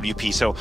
AWP. So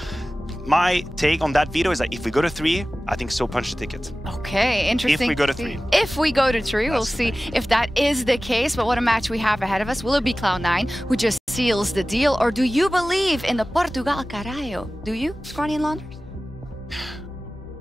my take on that veto is that if we go to three, I think so punch the ticket. Okay, interesting. If we go to three. If we go to three, we'll see if that is the case. But what a match we have ahead of us. Will it be Cloud9 who just seals the deal? Or do you believe in the Portugal Caralho? Do you, Scrawny and Launders?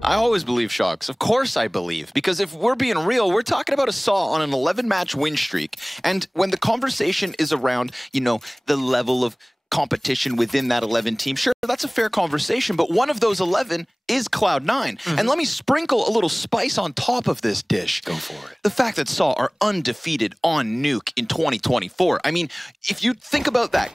I always believe Shocks. Of course I believe. Because if we're being real, we're talking about a Saw on an 11-match win streak. And when the conversation is around, you know, the level of competition within that 11 team. Sure, that's a fair conversation, but one of those 11 is Cloud9. Mm -hmm. And let me sprinkle a little spice on top of this dish. Go for it. The fact that Saw are undefeated on Nuke in 2024. I mean, if you think about that,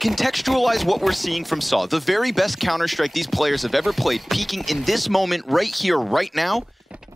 contextualize what we're seeing from Saw. The very best Counter-Strike these players have ever played, peaking in this moment right here, right now.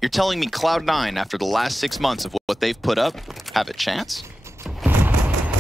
You're telling me Cloud9, after the last six months of what they've put up, have a chance?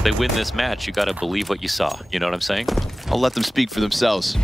They win this match, you gotta believe what you saw. You know what I'm saying? I'll let them speak for themselves.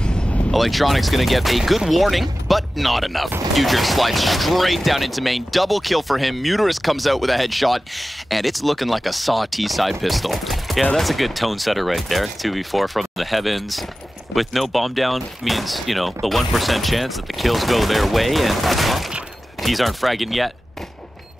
Electronics gonna get a good warning, but not enough. ewjerkz slides straight down into main. Double kill for him. MUTiRiS comes out with a headshot, and it's looking like a Saw T-side pistol. Yeah, that's a good tone setter right there. 2v4 from the heavens. With no bomb down means, you know, the 1% chance that the kills go their way, and T's aren't fragging yet.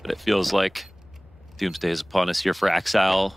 But it feels like Doomsday is upon us here for Ax1Le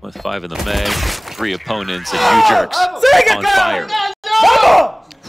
with five in the mag, three opponents, and ewjerkz on fire.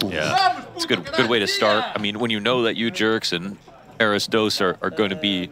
Yeah, it's a good, good way to start. I mean, when you know that ewjerkz and arrozdoce are, are going to be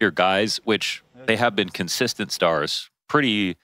your guys, which they have been consistent stars, pretty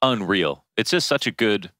unreal. It's just such a good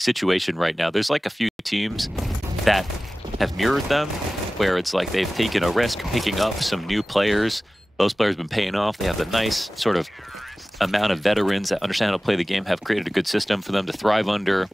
situation right now. There's like a few teams that have mirrored them, where it's like they've taken a risk picking up some new players. Those players have been paying off. They have the nice sort of amount of veterans that understand how to play the game have created a good system for them to thrive under.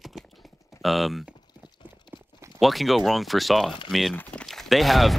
Um, what can go wrong for Saw? I mean, they have.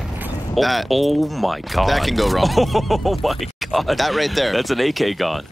Oh, that, oh my god. That can go wrong. Oh my god. That right there. That's an AK gone.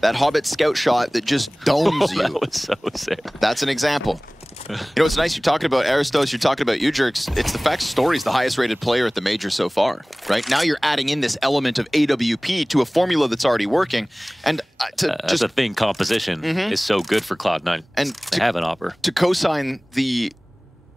That Hobbit scout shot that just domes oh, you. That was so sick. That's an example. You know, it's nice you're talking about arrozdoce, you're talking about ewjerkz. It's the fact Story's the highest rated player at the major so far, right? Now you're adding in this element of AWP to a formula that's already working. And uh, to uh, just... a thing, composition mm -hmm. is so good for Cloud9 and to, to have an opper. To co-sign the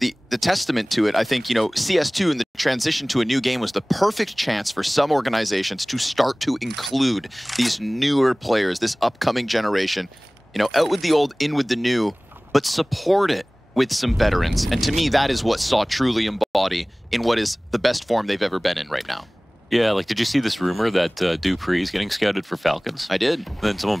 the, the testament to it, I think, you know, CS2 and the transition to a new game was the perfect chance for some organizations to start to include these newer players, this upcoming generation, you know, out with the old, in with the new, but support it with some veterans. And to me, that is what Saw truly embody in what is the best form they've ever been in right now. Yeah, like, did you see this rumor that uh, dupreeh is getting scouted for Falcons? I did. And then someone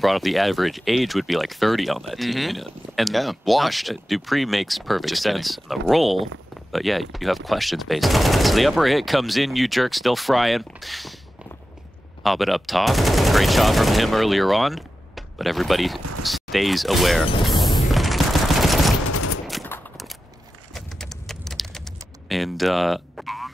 brought up the average age would be like 30 on that team. Mm -hmm. you know? And yeah, washed. Uh, dupreeh makes perfect Just sense kidding. in the role, but yeah, you have questions based on that. So the upper hit comes in, ewjerkz still frying. Hobbit up top. Great shot from him earlier on, but everybody stays aware. And uh,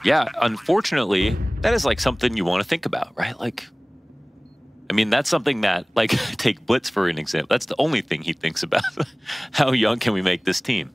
yeah, unfortunately, that is like something you want to think about, right? Like, I mean, that's something that, like, take Blitz for an example. That's the only thing he thinks about. How young can we make this team?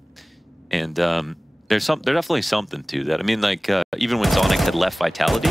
And um, there's some, there's definitely something to that. I mean, like, uh, even when zonic had left Vitality,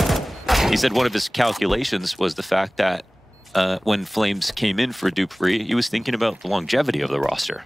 he said one of his calculations was the fact that uh, when flameZ came in for dupreeh, he was thinking about the longevity of the roster.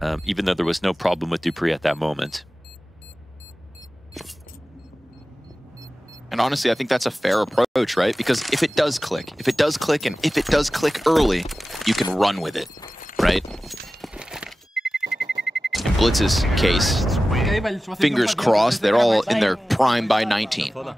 Um, even though there was no problem with dupreeh at that moment. And honestly, I think that's a fair approach, right? Because if it does click, if it does click, and if it does click early, you can run with it, right? In Blitz's case, fingers crossed, they're all in their prime by 19. And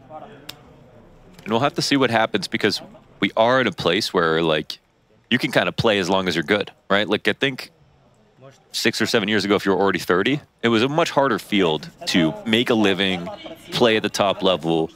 we'll have to see what happens because we are in a place where, like, you can kind of play as long as you're good, right? Like, I think six or seven years ago, if you were already 30, it was a much harder field to make a living, play at the top level,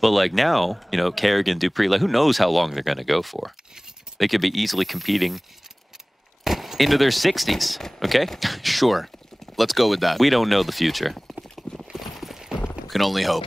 but like now, you know, karrigan, dupreeh, like who knows how long they're going to go for? They could be easily competing into their 60s, okay? Sure. Let's go with that. We don't know the future. Can only hope.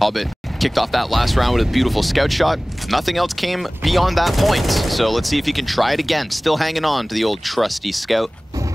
Hobbit kicked off that last round with a beautiful scout shot. Nothing else came beyond that point. So let's see if he can try it again. Still hanging on to the old trusty scout. And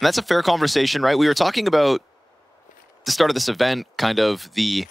that's a fair conversation, right? We were talking about the start of this event, kind of the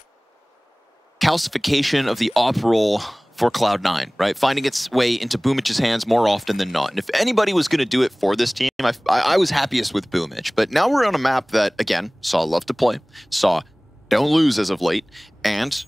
calcification of the op role for Cloud9, right? Finding its way into Boombl4's hands more often than not. And if anybody was going to do it for this team, I, I, I was happiest with Boombl4. But now we're on a map that, again, saw love to play, saw don't lose as of late, and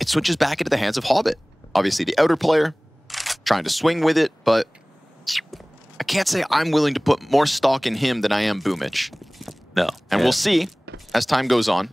it switches back into the hands of Hobbit. Obviously, the outer player trying to swing with it, but I can't say I'm willing to put more stock in him than I am Boombl4. No. And Yeah. we'll see as time goes on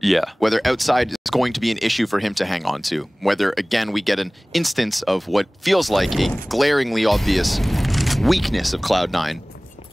Yeah. whether outside is going to be an issue for him to hang on to. Whether, again, we get an instance of what feels like a glaringly obvious weakness of Cloud9,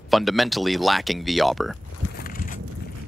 fundamentally lacking the Auber.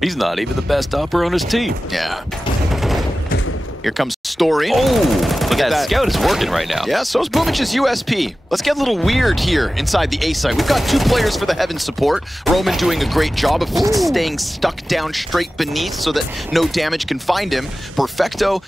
He's not even the best upper on his team. Yeah. Here comes Story. Oh, look at at that. that. Scout is working right now. Yeah, so so's Boombl4's USP. Let's get a little weird here inside the A site. We've got two players for the Heaven support. Roman doing a great job of staying stuck down straight beneath so that no damage can find him. Perfecto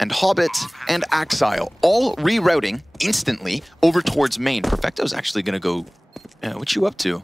and Hobbit and Ax1Le all rerouting instantly over towards main. Perfecto's actually going to go... Yeah, what you up to?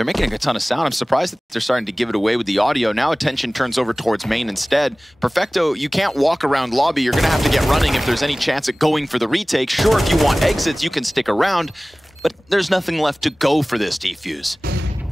They're making a ton of sound. I'm surprised that they're starting to give it away with the audio. Now attention turns over towards main instead. Perfecto, you can't walk around lobby. You're going to have to get running if there's any chance at going for the retake. Sure, if you want exits, you can stick around, but there's nothing left to go for this defuse.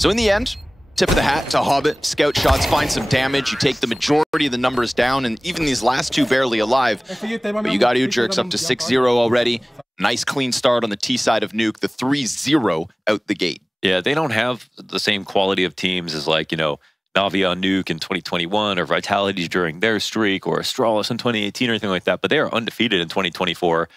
So in the end, tip of the hat to Hobbit. Scout shots find some damage. You take the majority of the numbers down, and even these last two barely alive. But you got ewjerkz up to 6-0 already. Nice clean start on the T side of Nuke. The 3-0 out the gate. Yeah, they don't have the same quality of teams as like, you know, Navia Nuke in 2021 or Vitality during their streak or Astralis in 2018 or anything like that, but they are undefeated in 2024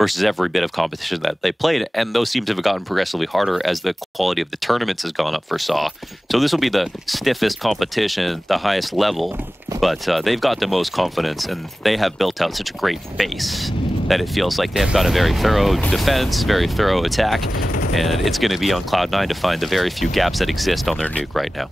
versus every bit of competition that they played. And those to have gotten progressively harder as the quality of the tournaments has gone up for SAW. So this will be the stiffest competition, the highest level, but uh, they've got the most confidence and they have built out such a great base that it feels like they've got a very thorough defense, very thorough attack, and it's going to be on Cloud9 to find the very few gaps that exist on their nuke right now.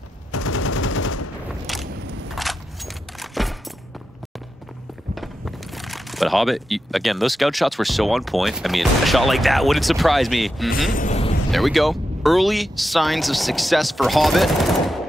But Hobbit, you, again, those scout shots were so on point. I mean, a shot like that wouldn't surprise me. Mm-hmm. There we go. Early signs of success for Hobbit.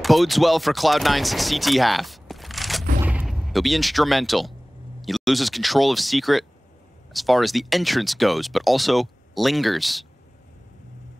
Bodes well for Cloud9's CT half. He'll be instrumental. He loses control of Secret as far as the entrance goes, but also lingers.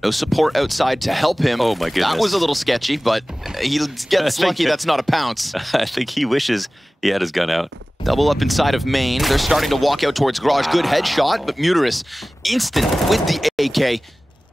No support outside to help him. Oh my goodness. That was a little sketchy, but he gets lucky that's not a pounce. I think he wishes he had his gun out. Double up inside of main. They're starting to walk out towards garage. Good headshot, but MUTiRiS instant with the AK.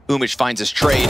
Boombl4 finds his trade.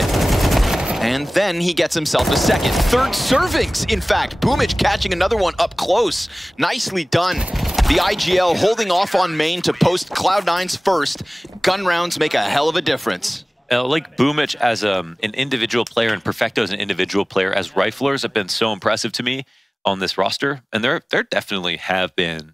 And then he gets himself a second. Third servings, in fact. Boombl4 catching another one up close. Nicely done. The IGL holding off on main to post Cloud9's first. Gun rounds make a hell of a difference. Uh, like Boombl4 as um, an individual player and Perfecto as an individual player as riflers have been so impressive to me on this roster, and there there definitely have been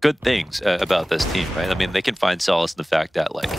good things uh, about this team, right? I mean, they can find solace in the fact that like,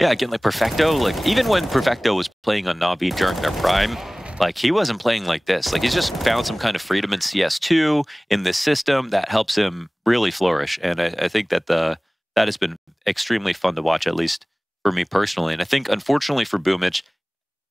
yeah, again, like Perfecto, like even when Perfecto was playing on Navi during their prime, like he wasn't playing like this. Like he's just found some kind of freedom in CS2 in this system that helps him really flourish, and I, I think that the that has been extremely fun to watch, at least for me personally. And I think, unfortunately for Boombl4,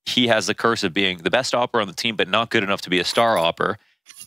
he has the curse of being the best opera on the team, but not good enough to be a star opera.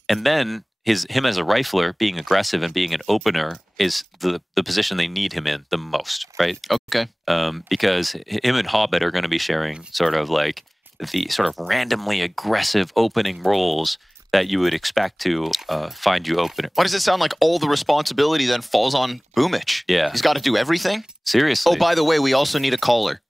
And then his him as a rifler, being aggressive and being an opener, is the the position they need him in the most, right? Okay. Um, because him and Hobbit are going to be sharing sort of like the sort of randomly aggressive opening roles that you would expect to uh, find you open. Why does it sound like all the responsibility then falls on Boombl4? Yeah. He's got to do everything? Seriously. Oh, by the way, we also need a caller.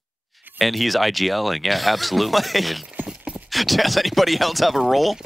and he's IGLing. Yeah, absolutely. I mean, Does anybody else have a role?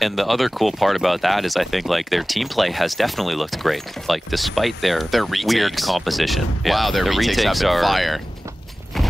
And the other cool part about that is I think like their team play has definitely looked great. Like despite their, Their weird retakes. Wow, composition. Yeah, their the retakes, been are fire.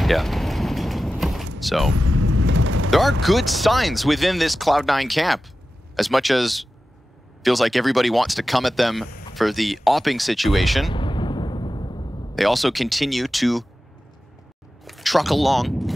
Yeah. So there are good signs within this Cloud9 camp. As much as feels like everybody wants to come at them for the opping situation, they also continue to truck along.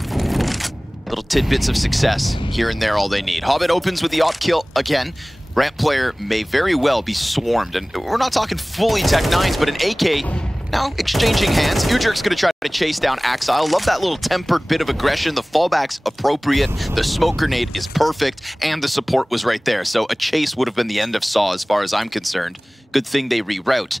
Little tidbits of success here and there, all they need. Hobbit opens with the op kill again. Ramp player may very well be swarmed. And we're not talking fully Tec-9s, but an AK now exchanging hands. ewjerkz gonna try to chase down Ax1Le. Love that little tempered bit of aggression. The fallback's appropriate. The smoke grenade is perfect. And the support was right there. So a chase would have been the end of Saw as far as I'm concerned. Good thing they reroute.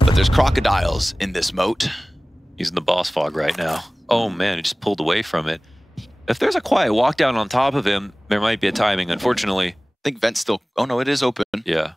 But there's crocodiles in this moat. He's in the boss fog right now. Oh man, he just pulled away from it. If there's a quiet walk down on top of him, there might be a timing. Unfortunately, I think vent's still... Oh, no, it is open. yeah.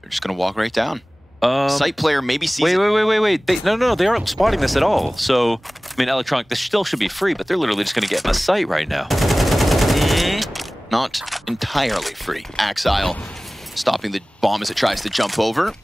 They're just going to walk right down. Um, Site player maybe sees Wait, wait, wait, wait, wait. They, no, no, no, they aren't spotting this at all. So, I mean, electronic, this still should be free, but they're literally just going to get in the site right now. Not entirely free. Ax1Le stopping the bomb as it tries to jump over.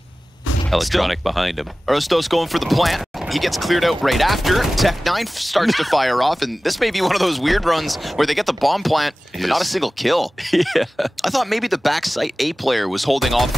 Electronic behind him. arrozdoce going for the plant. He gets cleared out right after. Tec-9 starts to fire off, and this may be one of those weird runs where they get the bomb plant, but not a single kill. yeah. I thought maybe the back site A player was holding off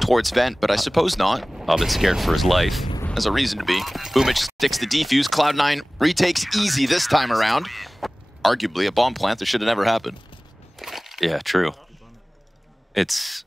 towards Vent, but I suppose not. Hobbit scared for his life. There's a reason to be. Boombl4 sticks the defuse. Cloud9 retakes easy this time around. Arguably a bomb plant that should have never happened. Yeah, true. It's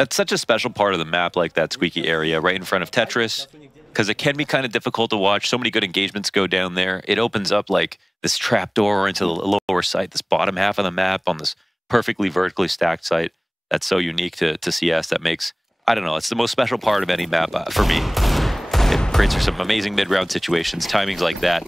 that's such a special part of the map, like that squeaky area right in front of Tetris, because it can be kind of difficult to watch. So many good engagements go down there. It opens up like this trap door into the lower site, this bottom half of the map on this perfectly vertically stacked site. That's so unique to, to CS. That makes I don't know. It's the most special part of any map uh, for me. It creates some amazing mid-round situations, timings like that.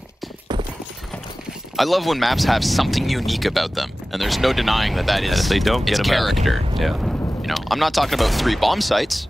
I love when maps have something unique about them, and there's no denying that that is they don't get its out. character. Yeah. You know, I'm not talking about three bomb sites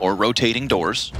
or rotating doors,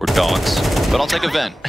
Or dogs. but I'll take a vent.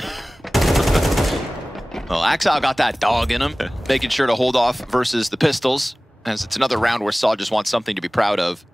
well, Ax1Le got that dog in him, making sure to hold off versus the pistols, as it's another round where Saw just wants something to be proud of.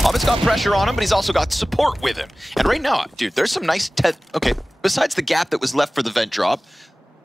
Hobbit's got pressure on him, but he's also got support with him. And right now, dude, there's some nice... Okay, besides the gap that was left for the vent drop,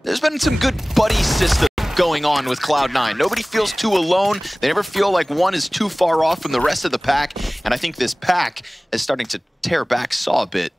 there's been some good buddy system going on with Cloud9. Nobody feels too alone. They never feel like one is too far off from the rest of the pack. And I think this pack is starting to tear back Saw a bit.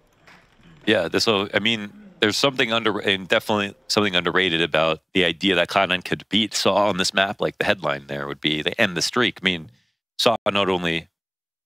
Yeah, this will. I mean, there's something under and definitely something underrated about the idea that Cloud9 could beat Saw on this map. Like the headline there would be they end the streak. I mean, Saw not only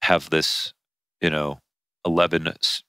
have this, you know, 11, s-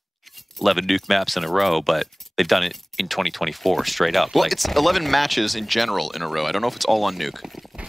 11 nuke maps in a row, but they've done it in 2024 straight up. Well, like, it's 11 matches in general in a row. I don't know if it's all on Nuke.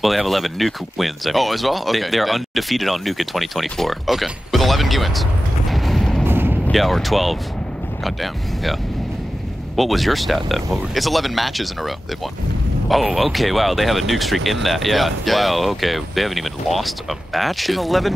well, they have 11 nuke wins. I mean, Oh, as well? Okay. they, they're then- undefeated on nuke in 2024. Okay, with 11 wins. Yeah, or 12. God damn. Yeah. What was your stat then? What were, It's 11 matches in a row they've won. Oh, okay. Wow, they have a nuke streak in that. Yeah. Yeah, yeah, wow. Okay, they haven't even lost a match in 11.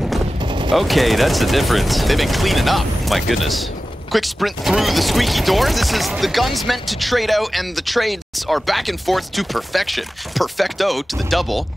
Okay, that's the difference. They've been cleaning up. My goodness. Quick sprint through the squeaky door. This is the guns meant to trade out, and the trades are back and forth to perfection. Perfecto to the double.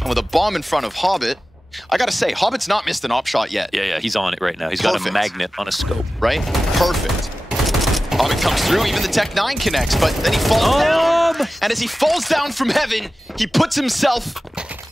And with a bomb in front of Hobbit, I gotta say, Hobbit's not missed an op shot yet, Yeah, yeah, he's on it right now. He's got a magnet on a scope. right? Perfect. Hobbit comes through, even the Tec-9 connects, but then he falls down. Um, And as he falls down from heaven, he puts himself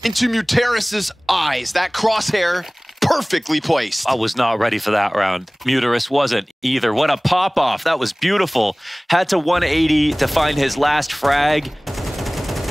into MUTiRiS's eyes. That crosshair perfectly placed. I was not ready for that round. MUTiRiS wasn't either. What a pop off. That was beautiful. Had to 180 to find his last frag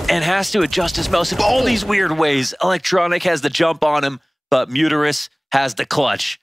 and has to adjust his mouse in all these weird ways. Electronic has the jump on him, but MUTiRiS has the clutch.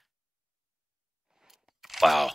Wow.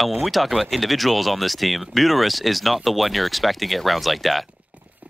And when we talk about individuals on this team, MUTiRiS is not the one you're expecting at rounds like that.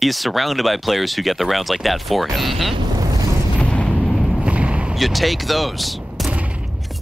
He's surrounded by players who get the rounds like that for him. Mm-hmm. You take those.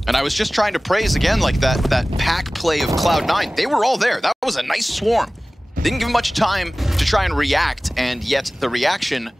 And I was just trying to praise again, like that that pack play of Cloud9. They were all there. That was a nice swarm. Didn't give 'em much time to try and react, and yet the reaction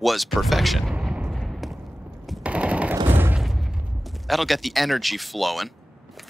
was perfection. That'll get the energy flowing.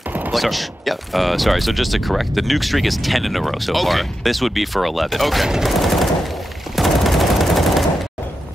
Like, Sorry. Yep. Uh, sorry, so just to correct, the nuke streak is 10 in a row so far. Okay. This would be for 11. Okay.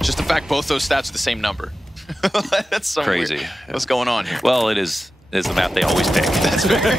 Just the fact both those stats are the same number. That's so Crazy. weird. What's going on here? Well, it is is the map they always pick. That's very.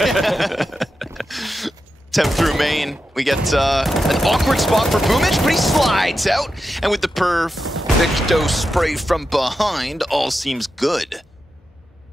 Temp through main. We get uh, an awkward spot for Boombl4, but he slides out. And with the perfecto spray from behind, all seems good.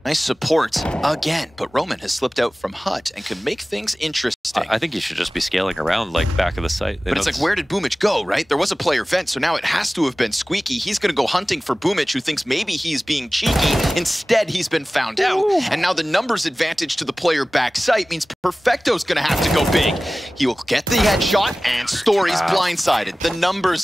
Nice support again, but Roman has slipped out from Hut and could make things interesting. I, I think you should just be scaling around like back of the site. They but it's like, where did Boombl4 go, right? There was a player vent, so now it has to have been Squeaky. He's going to go hunting for Boombl4, who thinks maybe he's being cheeky. Instead, he's been found out. And now the numbers advantage to the player back site means Perfecto's going to have to go big. He will get the headshot, and Story's Wow. blindsided. The numbers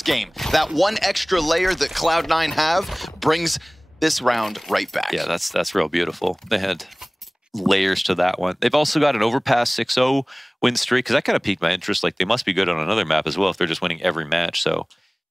game. That one extra layer that Cloud9 have brings this round right back. Yeah, that's that's real beautiful. They had layers to that one. They've also got an overpass 6-0 win streak because that kind of piqued my interest. Like they must be good on another map as well if they're just winning every match. So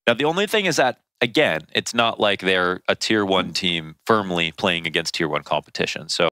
now the only thing is that again, it's not like they're a tier one team firmly playing against tier one competition. So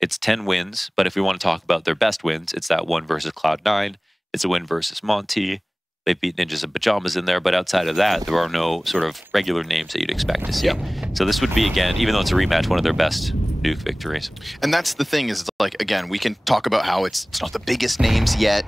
it's 10 wins, but if we want to talk about their best wins, it's that one versus Cloud9. It's a win versus Monte. They've beat Ninjas in Pyjamas in there, but outside of that, there are no sort of regular names that you'd expect to see. So this would be again, even though it's a rematch, one of their best nuke victories. And that's the thing is, it's like, again, we can talk about how it's, it's not the biggest names yet.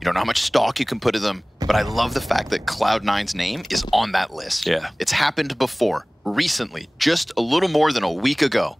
You don't know how much stock you can put in them, but I love the fact that Cloud9's name is on that list. Yeah. It's happened before, recently, just a little more than a week ago.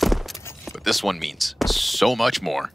But this one means so much more.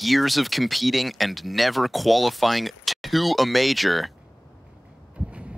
Years of competing and never qualifying to a major.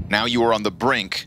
Now you are on the brink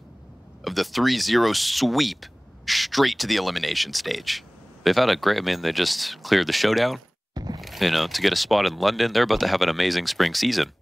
of the 3-0 sweep straight to the elimination stage. They've had a great. I mean, they just cleared the showdown. You know, to get a spot in London, they're about to have an amazing spring season.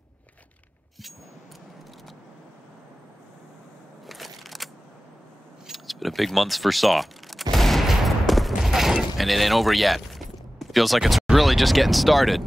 It's been a big month for Saw. And it ain't over yet. Feels like it's really just getting started.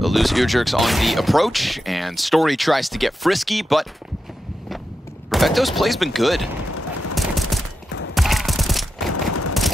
The loose ear jerks on the approach, and Story tries to get frisky, but Perfecto's play's been good.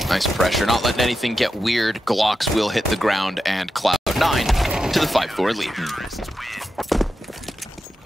Nice pressure, not letting anything get weird. Glocks will hit the ground, and Cloud9 to the 5-4 lead.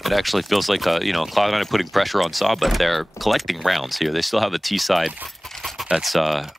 It actually feels like uh, you know Cloud9 are putting pressure on Saw, but they're collecting rounds here. They still have a T side that's uh,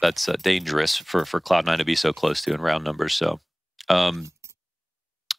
that's uh, dangerous for for Cloud9 to be so close to in round numbers. So, um,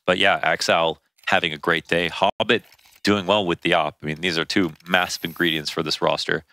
but yeah, Ax1Le having a great day. Hobbit doing well with the op. I mean, these are two massive ingredients for this roster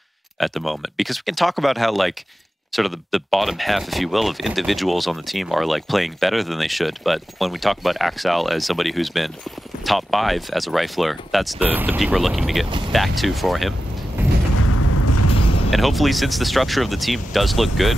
at the moment because we can talk about how like sort of the, the bottom half, if you will, of individuals on the team are like playing better than they should. But when we talk about Ax1Le as somebody who's been top five as a rifler, that's the, the peak we're looking to get back to for him. And hopefully, since the structure of the team does look good,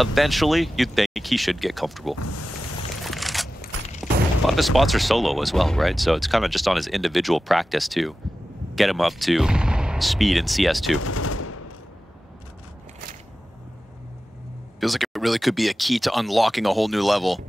eventually you'd think he should get comfortable. A lot of his spots are solo as well, right? So it's kind of just on his individual practice to get him up to speed in CS2. Feels like it really could be a key to unlocking a whole new level.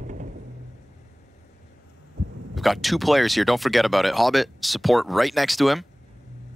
We've got two players here, don't forget about it. Hobbit, support right next to him.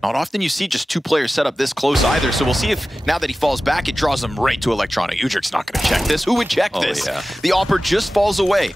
Not often you see just two players set up this close either, so we'll see if now that he falls back, it draws him right to Electronic. ewjerkz not going to check this. Who would check Oh, this? yeah. The Opper just falls away.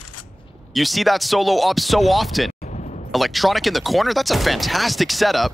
You see that solo op so often. Electronic in the corner, that's a fantastic setup.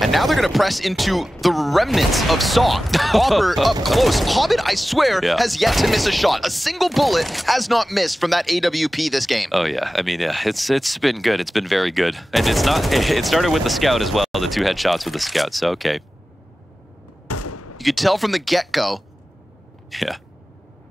And now they're going to press into the remnants of Saw. Hopper up close. Hobbit, I swear, Yeah. has yet to miss a shot. A single bullet has not missed from that AWP this game. Oh yeah, I mean yeah, it's it's been good. It's been very good, and it's not. It started with the scout as well. The two headshots with the scout. So okay, You could tell from the get-go yeah.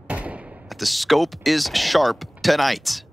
that the scope is sharp tonight.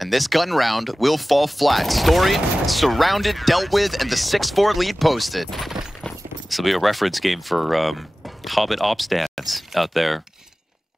And this gun round will fall flat. Story surrounded, dealt with, and the 6-4 lead posted. This will be a reference game for um, Hobbit op stands out there.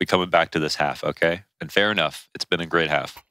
We coming back to this half, okay? And fair enough, it's been a great half.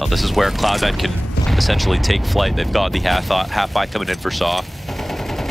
Now this is where Cloud9 can essentially take flight. They've got the half uh, half by coming in for Saw.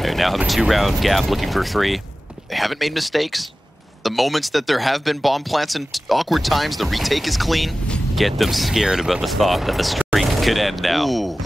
They now have a two-round gap looking for three. They haven't made mistakes. The moments that there have been bomb plants and awkward times, the retake is clean. Get them scared about the thought that the streak could end now. Ooh,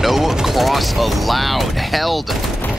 no cross allowed, held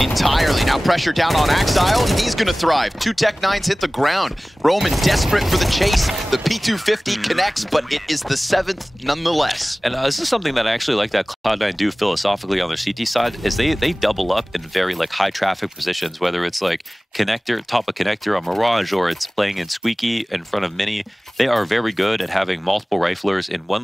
entirely. Now pressure down on Ax1Le, he's gonna thrive. Two Tec-9s hit the ground. Roman desperate for the chase. The P250 connects, but it is the seventh nonetheless. And uh, this is something that I actually like that Cloud9 do philosophically on their CT side, is they they double up in very like high traffic positions, whether it's like connector, top of connector on Mirage, or it's playing in Squeaky in front of Mini. They are very good at having multiple riflers in one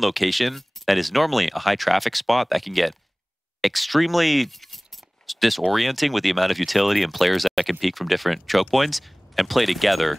location that is normally a high traffic spot that can get extremely disorienting with the amount of utility and players that can peek from different choke points and play together.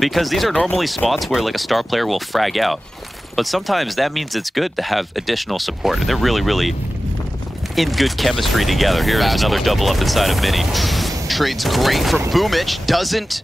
Because these are normally spots where like a star player will frag out. But sometimes that means it's good to have additional support. And they're really, really in good chemistry together. Here is another double up inside of Mini. Trades great from Boombl4, doesn't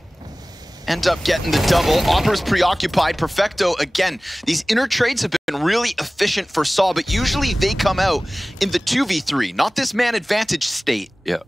end up getting the double. Opera's preoccupied. Perfecto, again, these inner trades have been really efficient for Saw, but usually they come out in the 2v3, not this man advantage state. Yeah.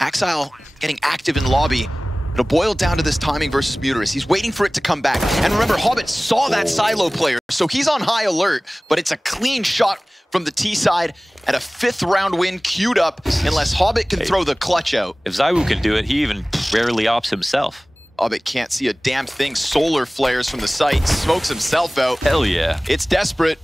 Ax1Le getting active in lobby. It'll boil down to this timing versus MUTiRiS. He's waiting for it to come back. And remember, Hobbit saw that oh. silo player, so he's on high alert, but it's a clean shot from the T side at a fifth round win queued up unless Hobbit can Hey. throw the clutch out. If ZywOo can do it, he even rarely ops himself. Hobbit can't see a damn thing. Solar flares from the site, smokes himself out. Hell yeah. It's desperate.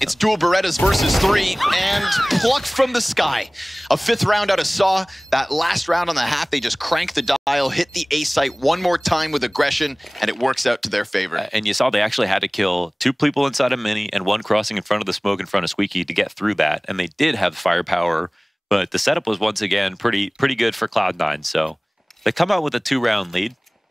It's dual Berettas versus three, and plucked from the sky. A fifth round out of Saw. That last round on the half, they just crank the dial, hit the A site one more time with aggression, and it works out to their favor. Uh, And you saw they actually had to kill two people inside a Mini and one crossing in front of the smoke in front of Squeaky to get through that. And they did have firepower, but the setup was once again pretty pretty good for Cloud9. So they come out with a two round lead.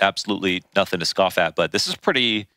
Absolutely nothing to scoff at. But this is pretty.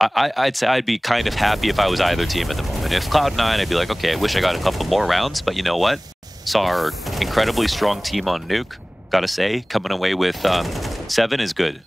I, I'd say I'd be kind of happy if I was either team at the moment. If Cloud9, I'd be like, okay, I wish I got a couple more rounds. But you know what? Saw our incredibly strong team on Nuke. Gotta say, coming away with um, seven is good.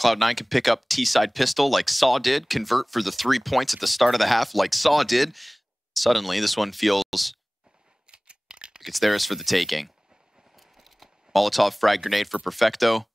Cloud9 can pick up T-side pistol like Saw did, convert for the three points at the start of the half like Saw did. Suddenly, this one feels like it's theirs for the taking. Molotov frag grenade for Perfecto.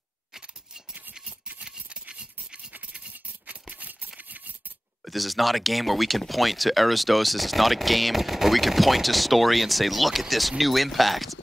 But this is not a game where we can point to arrozdoce. This is not a game where we can point to Story and say, look at this new impact.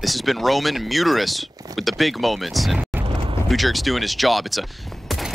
This has been Roman and MUTiRiS with the big moments. And ewjerkz doing his job. It's a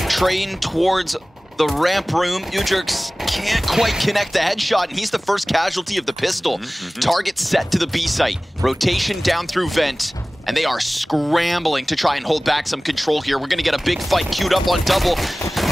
train towards the ramp room. ewjerkz can't quite connect the headshot, and he's the first casualty of the pistol. Mm-hmm, mm-hmm. Target set to the B site. Rotation down through vent. And they are scrambling to try and hold back some control here. We're gonna get a big fight queued up on double.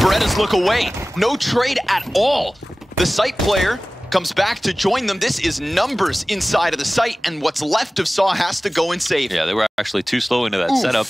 Berettas look away. No trade at all. The site player comes back to join them. This is numbers inside of the site, and what's left of Saw has to go and save. Yeah, they were actually too slow into that Oof. setup,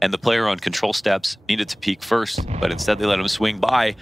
and the player on control steps needed to peek first, but instead they let him swing by.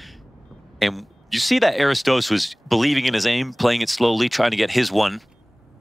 And you see that arrozdoce was believing in his aim, playing it slowly, trying to get his one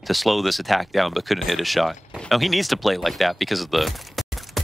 to slow this attack down, but couldn't hit a shot. Now he needs to play like that because of the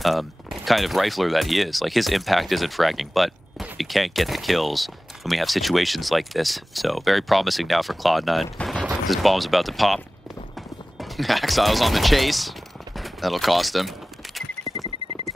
um, kind of rifler that he is. Like his impact isn't fragging, but he can't get the kills when we have situations like this. So very promising now for Cloud9. This bomb's about to pop. Exile's on the chase. That'll cost him.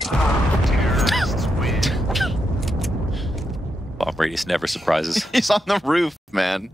Bomb radius never surprises. He's on the roof, man.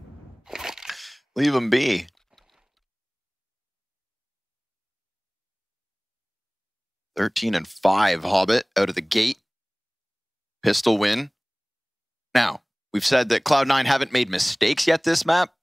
Leave him be. Thirteen and five, Hobbit out of the gate. Pistol win. Now we've said that Cloud Nine haven't made mistakes yet this map.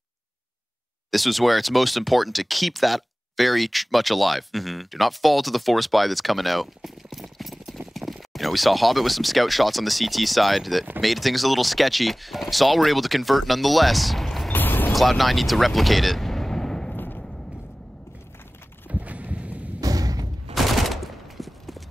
This is where it's most important to keep that very much alive. hmm Do not fall to the forest buy that's coming out. You know, we saw Hobbit with some scout shots on the CT side that made things a little sketchy. Saw we were able to convert nonetheless. Cloud9 need to replicate it.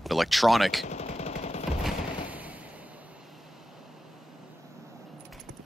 Electronic.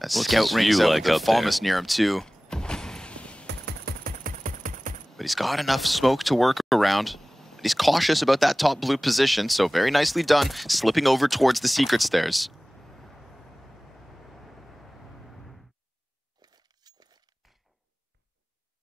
That What's scout rings out like with? FAMAS near him too. But he's got enough smoke to work around. But he's cautious about that top blue position, so very nicely done, slipping over towards the secret stairs.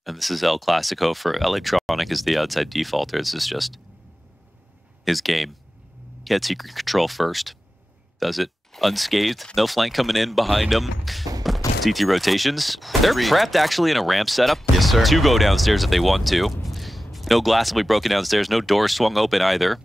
And this is El Clasico for Electronic is the outside defaulter. This is just his game. Get secret control first. Does it unscathed. No flank coming in behind him. CT rotations. They're Three. prepped actually in a ramp setup. Yes, sir. To go downstairs if they want to. No glass will be broken downstairs. No door swung open either.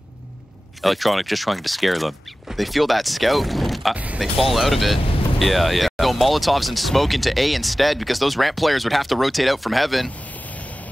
Electronic just trying to scare them. They feel that scout. Uh, they fall out of it. Yeah, yeah. Go Molotovs and smoke into A instead because those ramp players would have to rotate out from heaven.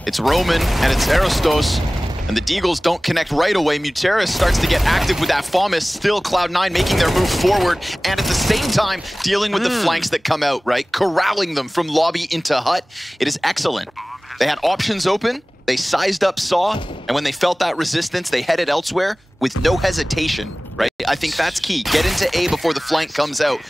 It's Roman and it's arrozdoce. And the Deagles don't connect right away. MUTiRiS starts to get active with that FAMAS. Still Cloud9 making their move forward. And at the same time, dealing with the flanks that come out, right? Corralling them from lobby into hut. It is excellent. They had options open. They sized up Saw. And when they felt that resistance, they headed elsewhere with no hesitation, right? I think that's key. Get into A before the flank comes out.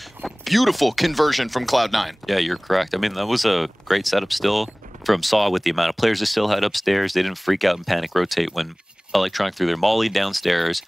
Beautiful conversion from Cloud9. Yeah, you're correct. I mean, that was a great setup still from Saw with the amount of players they still had upstairs. They didn't freak out and panic rotate when Electronic threw their molly downstairs.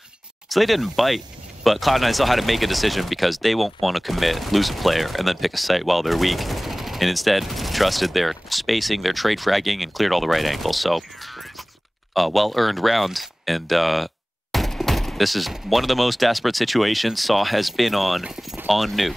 So they didn't bite, but Cloud9 still had to make a decision because they won't want to commit, lose a player, and then pick a site while they're weak. And instead, trusted their spacing, their trade fragging, and cleared all the right angles. So, uh, well-earned round. And uh, this is one of the most desperate situations Saw has been on on Nuke.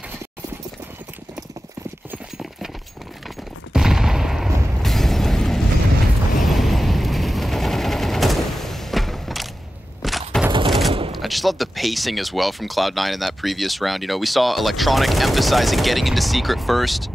I just love the pacing as well from Cloud9 in that previous round. You know, we saw Electronic emphasizing getting into Secret first,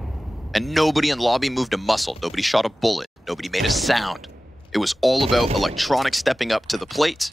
and nobody in lobby moved a muscle. Nobody shot a bullet. Nobody made a sound. It was all about Electronic stepping up to the plate,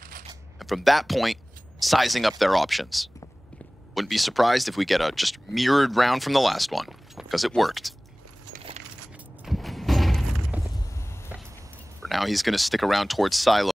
and from that point, sizing up their options. Wouldn't be surprised if we get a just mirrored round from the last one, because it worked. For now, he's going to stick around towards Silo.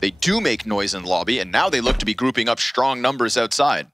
They do make noise in lobby, and now they look to be grouping up strong numbers outside.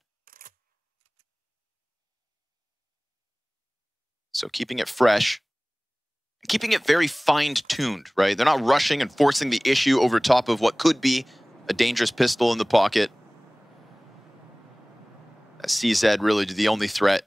So keeping it fresh, keeping it very fine-tuned, right? They're not rushing and forcing the issue over top of what could be a dangerous pistol in the pocket. That CZ really the only threat.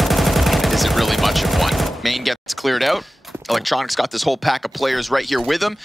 Isn't really much of one. Main gets cleared out. Electronics got this whole pack of players right here with them.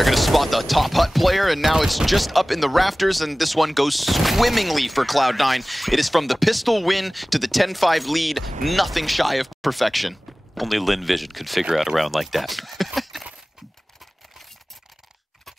They're going to spot the top hut player, and now it's just up in the rafters, and this one goes swimmingly for Cloud9. It is from the pistol win to the 10-5 lead, nothing shy of perfection. Only Lin Vision could figure out a round like that.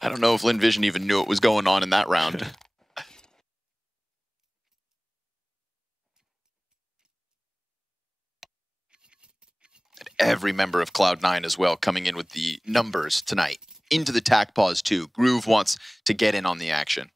I don't know if Lin Vision even knew what was going on in that round. and every member of Cloud9 as well coming in with the numbers tonight into the tack pause too. Groove wants to get in on the action.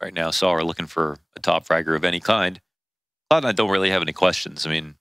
right now, Saw are looking for a top fragger of any kind. Cloud9 don't really have any questions. I mean,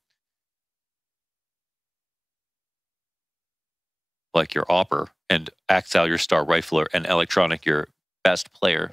like your Opper and Ax1Le, your star rifler, and Electronic, your best player.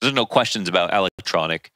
There's no questions about Electronic,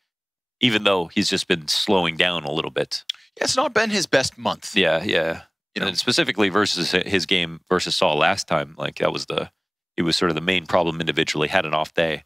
even though he's just been slowing down a little bit. Yeah, it's not been his best month. Yeah, yeah. You know, and specifically versus his game versus Saw last time, like that was the it was sort of the main problem individually. Had an off day,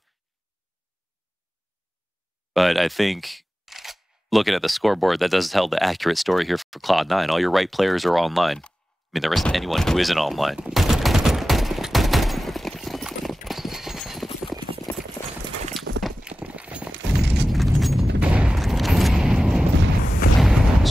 but I think looking at the scoreboard, that does tell the accurate story here for Cloud Nine. All your right players are online. I mean, there isn't anyone who isn't online.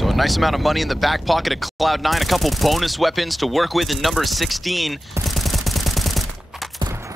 So a nice amount of money in the back pocket of Cloud9, a couple bonus weapons to work with in number 16.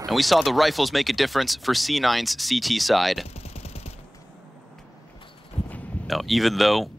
And we saw the rifles make a difference for C9's CT side. Now, even though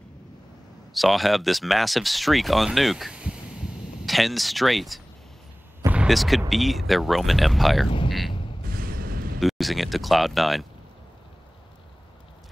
Saw have this massive streak on Nuke, 10 straight, this could be their Roman Empire. Hmm. Losing it to Cloud9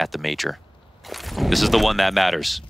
at the major. This is the one that matters.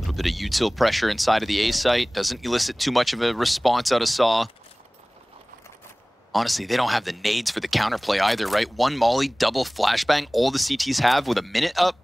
A little bit of util pressure inside of the A site. Doesn't elicit too much of a response out of Saw. Honestly, they don't have the nades for the counterplay either, right? One molly, double flashbang, all the CTs have with a minute up.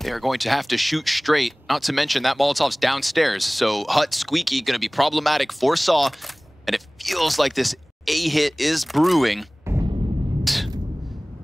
They are going to have to shoot straight, not to mention that Molotov's downstairs. So Hut Squeaky going to be problematic for Saw, and it feels like this A hit is brewing.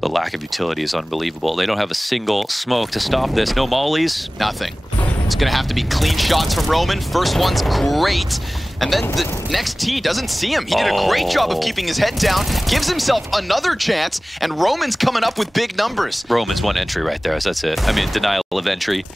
The lack of utility is unbelievable. They don't have a single smoke to stop this. No mollies. Nothing. It's going to have to be clean shots from Roman. First one's great. And then the next T doesn't see him. He did a great job of Oh. keeping his head down, gives himself another chance, and Roman's coming up with big numbers. Roman's one entry right there. so That's it. I mean, denial of entry.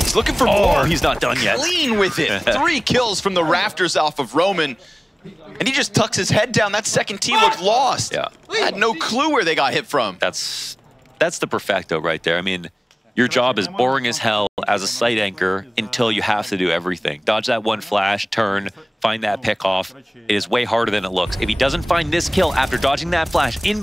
He's looking for Oh, more. he's not done yet. clean with it. Three kills from the rafters off of Roman. And he just tucks his head down. That second T looked lost. Yeah. Had no clue where they got hit from. That's that's the perfecto right there. I mean, your job is boring as hell as a site anchor until you have to do everything. Dodge that one flash, turn, find that pick off. It is way harder than it looks. If he doesn't find this kill after dodging that flash in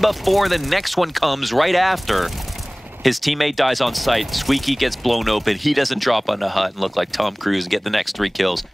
before the next one comes right after, his teammate dies on site, Squeaky gets blown open, he doesn't drop on the hut and look like Tom Cruise and get the next three kills.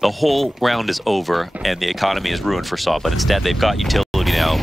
The whole round is over and the economy is ruined for Saw, but instead they've got utility now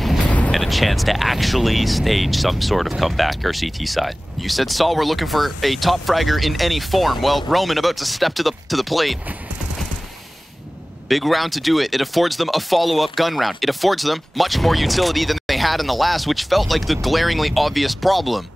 and a chance to actually stage some sort of comeback or CT side. You said Saul we're looking for a top fragger in any form. Well, Roman about to step to the to the plate. Big round to do it. It affords them a follow-up gun round. It affords them much more utility than they had in the last, which felt like the glaringly obvious problem.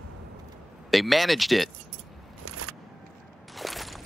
They managed it.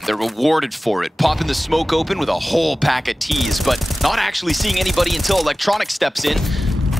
They're rewarded for it, popping the smoke open with a whole pack of teas, but not actually seeing anybody until Electronic steps in.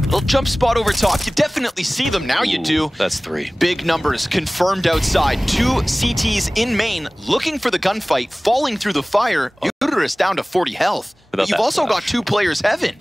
Little jump spot over top. You definitely see them now. You do. That's three. Big numbers confirmed outside. Two CTs in main looking for the gunfight, falling through the fire. Oh. MUTiRiS down to 40 health. Without But you've also got two players heaven.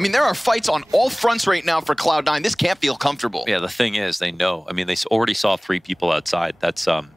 I mean, there are fights on all fronts right now for Cloud9. This can't feel comfortable. Yeah, the thing is, they know. I mean, they already saw three people outside. That's um,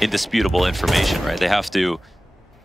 indisputable information, right? They have to.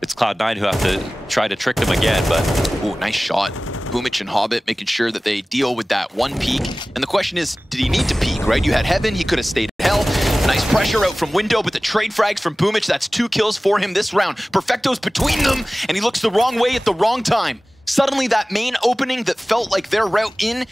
It's Cloud9 who have to try to trick them again, but Ooh, nice shot. Boombl4 and Hobbit making sure that they deal with that one peek. And the question is, did he need to peek, right? You had Heaven, he could have stayed in hell. Nice pressure out from window, but the trade frags from Boombl4, that's two kills for him this round. Perfecto's between them, and he looks the wrong way at the wrong time. Suddenly that main opening that felt like their route in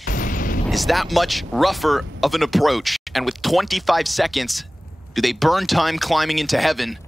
is that much rougher of an approach. And with 25 seconds, do they burn time climbing into Heaven,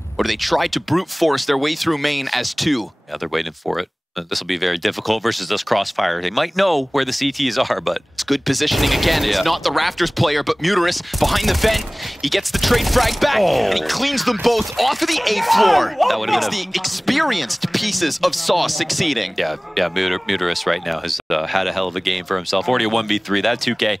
or do they try to brute force their way through main as two? yeah, they're waiting for it. This will be very difficult versus this crossfire. They might know where the CTs are, but It's good positioning again. It's Yeah. not the Rafters player, but MUTiRiS behind the vent. He gets the trade frag back, and he cleans them both off of the A floor. That would've it's been the experienced pieces of Saw succeeding. yeah, yeah, Muter, MUTiRiS right now has uh, had a hell of a game for himself. Already a 1v3. That 2K, if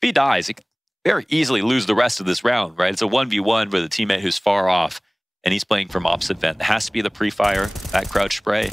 he dies, he very easily lose the rest of this round, right? It's a 1v1 with a teammate who's far off, and he's playing from opposite vent. It has to be the pre-fire, that crouch spray,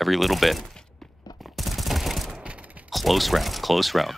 every little bit. Close round, close round.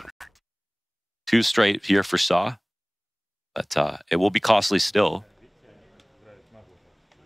Two straight here for Saw, but uh, it will be costly still.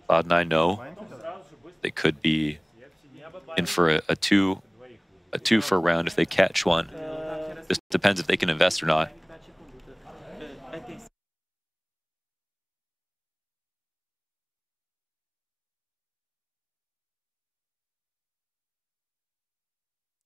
Cloud9 know they could be in for a, a two a two for a round if they catch one. Just depends if they can invest or not.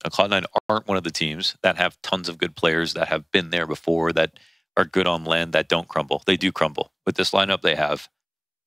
Now, Cloud9 aren't one of the teams that have tons of good players that have been there before, that are good on land, that don't crumble. They do crumble. With this lineup they have,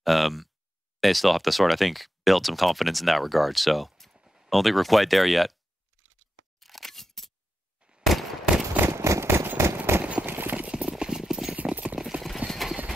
um, they still have to sort, I think, build some confidence in that regard. So I don't think we're quite there yet.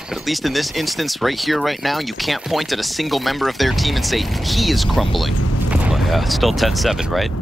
But at least in this instance, right here, right now, you can't point at a single member of their team and say, he is crumbling Well, yeah, still 10-7, right?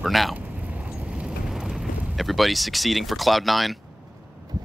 For now. Everybody's succeeding for Cloud9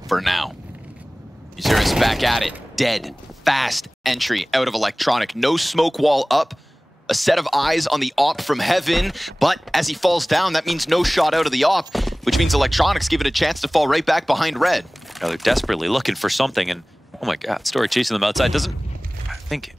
for now. MUTiRiS back at it. Dead. Fast entry out of Electronic. No smoke wall up. A set of eyes on the op from Heaven, but as he falls down, that means no shot out of the op, which means Electronic's given a chance to fall right back behind Red. Now they're desperately looking for something, and oh my god, Story chasing them outside doesn't, I think,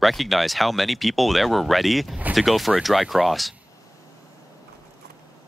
recognize how many people there were ready to go for a dry cross.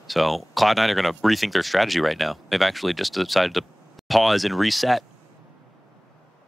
So Cloud9 are going to rethink their strategy right now. They've actually just decided to pause and reset.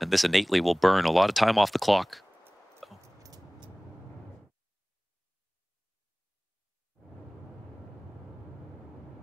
And this innately will burn a lot of time off the clock.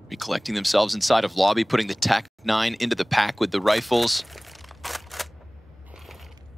Recollecting themselves inside of lobby, putting the Tec-9 into the pack with the rifles.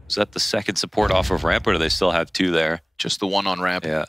Is that the second support off of ramp, or do they still have two there? Just the one on ramp, Yeah.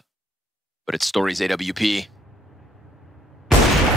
but it's Stories AWP.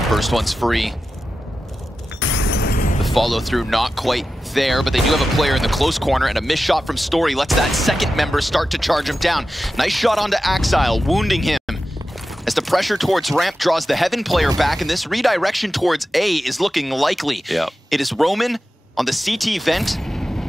First one's free. The follow through not quite there, but they do have a player in the close corner, and a missed shot from Story lets that second member start to charge him down. Nice shot onto Ax1Le, wounding him. As the pressure towards ramp draws the Heaven player back, and this redirection towards A is looking likely. Yeah. It is Roman on the CT vent,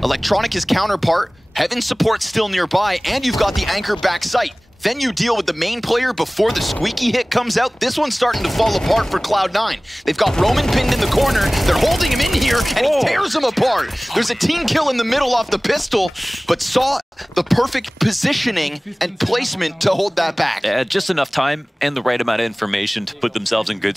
Electronic his counterpart, Heaven support still nearby, and you've got the anchor back site. Then you deal with the main player before the squeaky hit comes out. This one's starting to fall apart for Cloud9. They've got Roman pinned in the corner. They're holding him in here, and he tears him apart. There's a team kill in the middle off the pistol, but saw the perfect positioning and placement to hold that back. Yeah, just enough time and the right amount of information to put themselves in good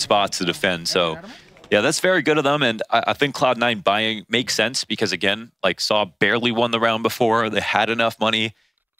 spots to defend. So, yeah, that's very good of them. And I, I think Cloud9 buying makes sense because, again, like Saw barely won the round before. They had enough money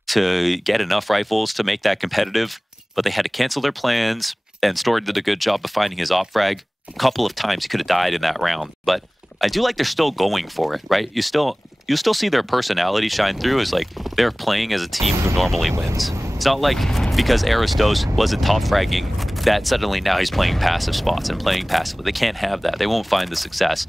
to get enough rifles to make that competitive, but they had to cancel their plans. And Story did a good job of finding his op frag. A couple of times he could have died in that round, but I do like they're still going for it, right? You still you still see their personality shine through as like they're playing as a team who normally wins. It's not like because arrozdoce wasn't top fragging that suddenly now he's playing passive spots and playing passively. They can't have that. They won't find the success.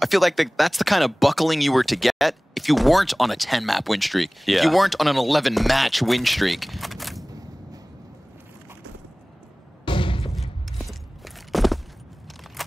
I feel like the, that's the kind of buckling you were to get if you weren't on a 10 map win streak. Yeah. If you weren't on an 11 match win streak.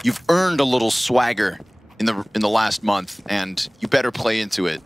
You've earned a little swagger in the in the last month, and you better play into it.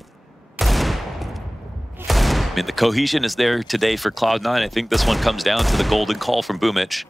I mean, the cohesion is there today for Cloud9. I think this one comes down to the golden call from Boombl4.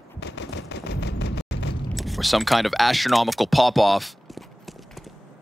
Or some kind of astronomical pop-off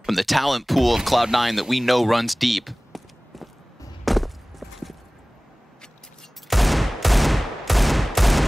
from the talent pool of Cloud9 that we know runs deep.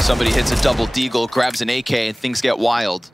Somebody hits a double deagle, grabs an AK, and things get wild.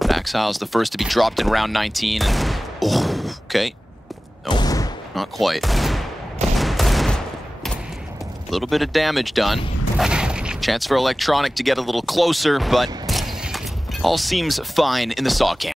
Ax1Le's the first to be dropped in round 19. And, oh, okay. No, not quite. A little bit of damage done. Chance for Electronic to get a little closer, but all seems fine in the saw camp.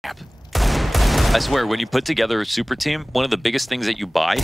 I swear, when you put together a super team, one of the biggest things that you buy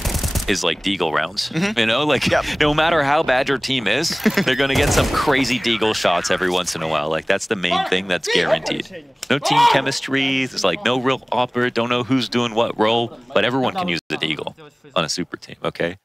is like deagle rounds. Mm-hmm. You know, like Yep. no matter how bad your team is, they're going to get some crazy deagle shots every once in a while. Like that's the main thing that's guaranteed. No team chemistry. There's like no real opera. Don't know who's doing what role, but everyone can use the deagle on a super team. Okay,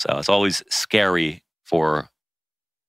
so it's always scary for a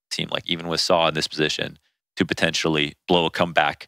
team like even with Saw in this position to potentially blow a comeback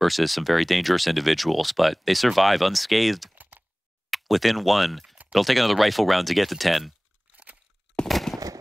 versus some very dangerous individuals, but they survive unscathed within one. It'll take another rifle round to get to 10.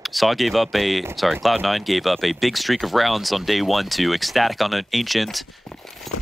Saw gave up a, sorry, Cloud9 gave up a big streak of rounds on day one to Ecstatic on an Ancient.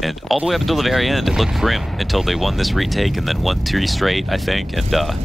And all the way up until the very end, it looked grim until they won this retake and then won three straight, I think, and uh,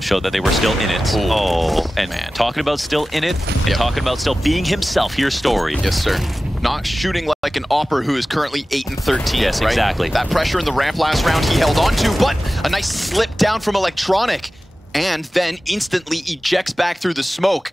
showed that they were still in it. Oh, and man. talking about still in it and Yep. talking about still being himself, here's Story. Yes, sir. Not shooting like an Opper who is currently 8 and 13. Yes, right? exactly. That pressure in the ramp last round he held on to, but a nice slip down from Electronic and then instantly ejects back through the smoke.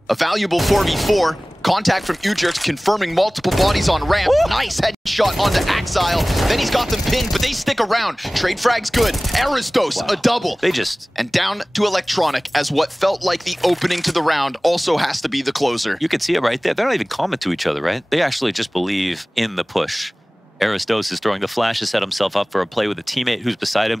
A valuable 4v4. Contact from ewjerkz confirming multiple bodies on ramp. Nice headshot onto Ax1Le. Then he's got them pinned, but they stick around. Trade frag's good. arrozdoce, a double. They just and down to Electronic as what felt like the opening to the round also has to be the closer. You can see it right there. They're not even comment to each other, right? They actually just believe in the push. arrozdoce is throwing the flash to set himself up for a play with a teammate who's beside him,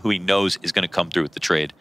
who he knows is going to come through with the trade.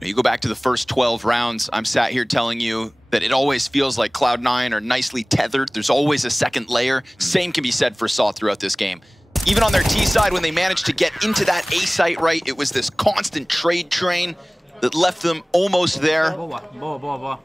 You go back to the first 12 rounds, I'm sat here telling you that it always feels like Cloud9 are nicely tethered. There's always a second layer. Hmm. Same can be said for Saw throughout this game. Even on their T side, when they managed to get into that A site right, it was this constant trade train that left them almost there. Boa, boa, boa, boa.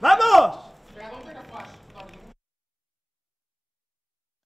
Vamos!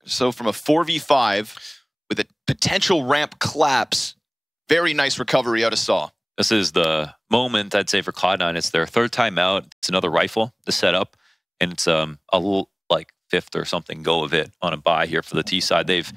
So from a 4v5 with a potential ramp collapse, very nice recovery out of Saw. This is the moment, I'd say, for Cloud9. It's their third time out. It's another rifle to set up, and it's um, a little like fifth or something go of it on a buy here for the T side. They've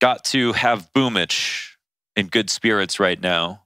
got to have Boombl4 in good spirits right now.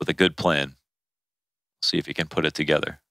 With a good plan. See if he can put it together.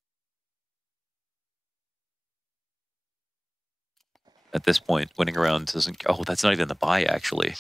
At this point. Winning around doesn't. Oh, that's not even the buy actually.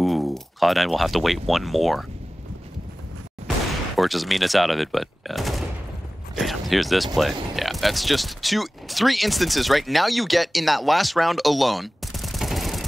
Ooh, Cloud9 will have to wait one more. Or it doesn't mean it's out of it, but yeah. here's this play. Yeah, that's just two, three instances, right? Now you get in that last round alone,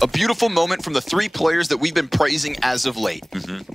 a beautiful moment from the three players that we've been praising as of late. Mm-hmm.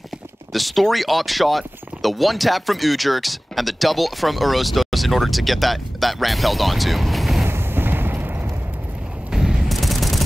The story op shot, the one tap from ewjerkz, and the double from arrozdoce in order to get that, that ramp held onto.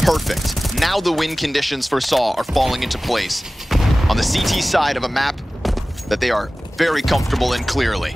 Perfect. Now the win conditions for Saw are falling into place. On the CT side of a map that they are very comfortable in clearly.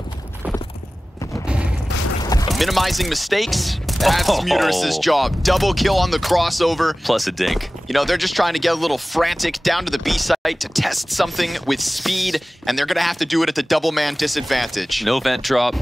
But minimizing mistakes, that's Oh. Job. Double kill on the crossover. Plus a dink. You know, they're just trying to get a little frantic down to the B site to test something with speed, and they're gonna have to do it at the double man disadvantage. No vent drop.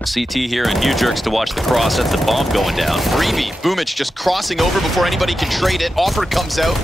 CT here and ewjerkz to watch the cross. at the bomb going down. Freebie, Boombl4 just crossing over before anybody can trade it. Offer comes out.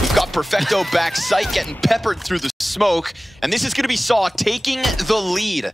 We've got Perfecto back site getting peppered through the smoke, and this is gonna be Saw taking the lead.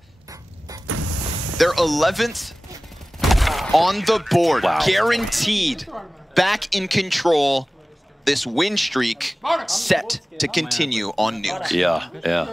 Their 11th on the board, Wow. guaranteed, back in control. This win streak set to continue on Nuke. Yeah, yeah.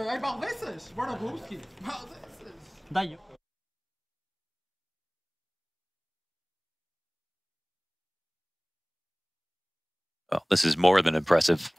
Well, this is more than impressive.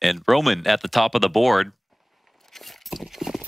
And Roman at the top of the board,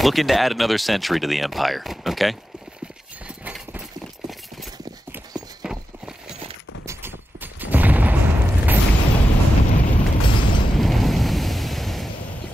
looking to add another century to the Empire, okay?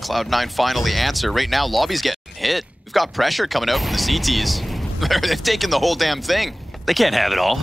Cloud9 finally answer. Right now, Lobby's getting hit. We've got pressure coming out from the CTs. They've taken the whole damn thing. They can't have it all.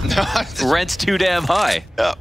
Rent's too damn high. Yeah.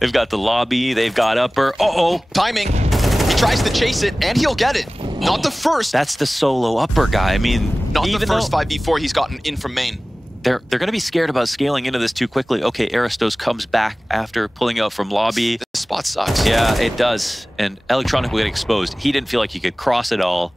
They've got the lobby, they've got upper. Uh-oh, Timing. He tries to chase it, and he'll get it. Not the first. that's the solo upper guy. I mean, Not the first though 5v4 he's gotten in from main. they're they're going to be scared about scaling into this too quickly. Okay, arrozdoce comes back after pulling out from lobby. This spot sucks. Yeah, it does. And Electronic will get exposed. He didn't feel like he could cross it all.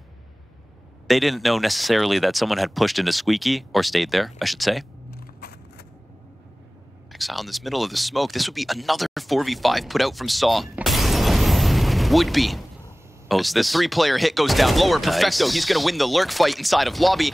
They didn't know necessarily that someone had pushed into Squeaky, or stayed there, I should say. Ax1Le in this middle of the smoke. This would be another 4v5 put out from Saw. Would be. Oh, As the three-player hit goes down lower. Perfecto, Nice. he's going to win the lurk fight inside of lobby.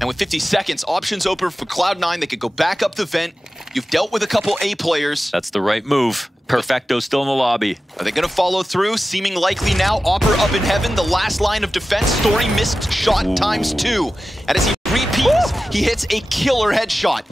And with 50 seconds, options open for Cloud9. They could go back up the vent. You've dealt with a couple A players. That's the right move. Perfecto still in the lobby. Are they going to follow through? Seeming likely now. Opera up in heaven, the last line of defense. Story missed shot times two. And as he repeats, he hits a killer headshot.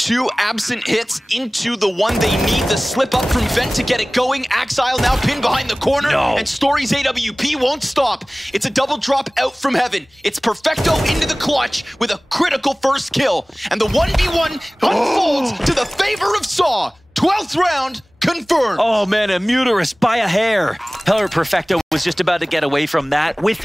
Two absent hits into the one they need. The slip up from Vent to get it going. Ax1Le now pinned behind the corner. No. And Story's AWP won't stop. It's a double drop out from heaven. It's Perfecto into the clutch with a critical first kill. And the 1v1 unfolds to the favor of Saw. 12th round confirmed. Oh man, a MUTiRiS by a hair. Heller Perfecto was just about to get away from that with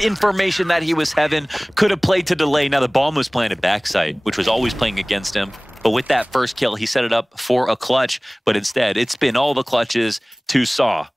information that he was heaven. Could have played to delay. Now the bomb was planted backside, which was always playing against him. But with that first kill, he set it up for a clutch. But instead, it's been all the clutches to Saw.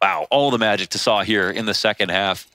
Wow, all the magic to Saw here in the second half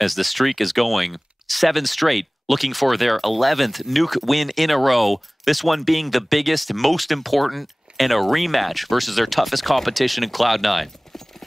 as the streak is going seven straight, looking for their 11th nuke win in a row. This one being the biggest, most important, and a rematch versus their toughest competition in Cloud9.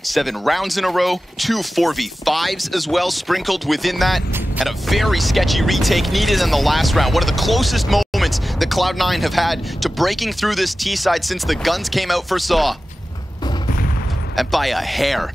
Seven rounds in a row, two 4v5s as well sprinkled within that, and a very sketchy retake needed in the last round. One of the closest moments that Cloud9 have had to breaking through this T side since the guns came out for Saw. And by a hair,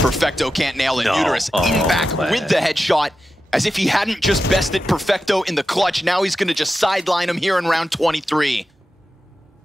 Perfecto can't nail it. No. MUTiRiS Oh, in back man. with the headshot. As if he hadn't just bested Perfecto in the clutch, now he's gonna just sideline him here in round 23.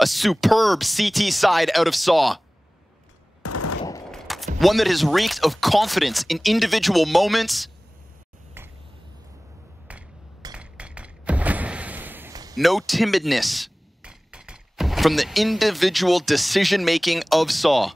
A superb CT side out of Saw. One that has reeked of confidence in individual moments. No timidness from the individual decision-making of Saw.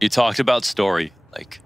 You talked about story, like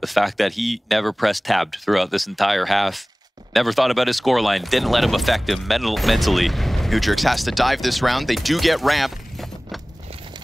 the fact that he never pressed tabbed throughout this entire half, never thought about his scoreline, didn't let him affect him mental, mentally. Udrix has to dive this round. They do get ramp.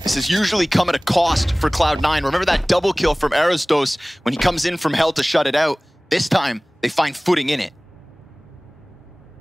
This has usually come at a cost for Cloud9. Remember that double kill from arrozdoce when he comes in from hell to shut it out? This time, they find footing in it.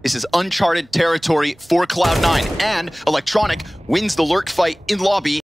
This is uncharted territory for Cloud9, and Electronic wins the lurk fight in lobby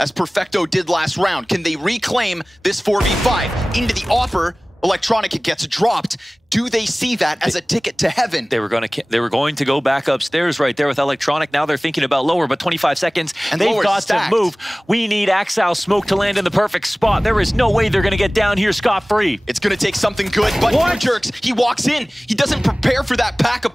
as Perfecto did last round. Can they reclaim this 4v5 into the AWPer? Electronic gets dropped. Do they see that as a ticket to heaven? They were going to they were going to go back upstairs right there with Electronic. Now they're thinking about lower, but 25 seconds And they've got stacked. to move. We need Ax1Le Smoke to land in the perfect spot. There is no way they're going to get down here scot free. It's gonna take something good, but What? Jerks, he walks in. He doesn't prepare for that pack of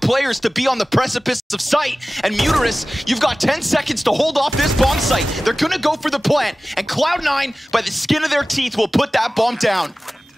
players to be on the precipice of site. And MUTiRiS, you've got 10 seconds to hold off this bomb site. They're gonna go for the plant, and Cloud9, by the skin of their teeth, will put that bomb down.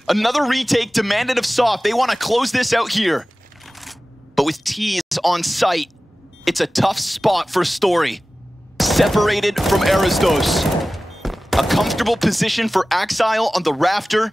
Another retake demanded of Soft. They want to close this out here. But with T's on site, it's a tough spot for Story. Separated from arrozdoce. A comfortable position for Ax1Le on the rafter,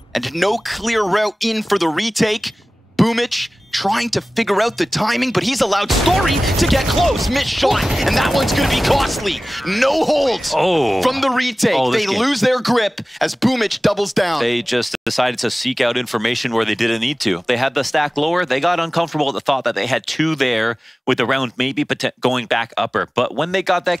and no clear route in for the retake. Boombl4 trying to figure out the timing, but he's allowed Story to get close. Missed shot, and that one's gonna be costly. No holds Oh. from the retake. Oh, they game- lose their grip as Boombl4 doubles down. They just decided to seek out information where they didn't need to. They had the stack lower. They got uncomfortable at the thought that they had two there with the round maybe going back upper. But when they got that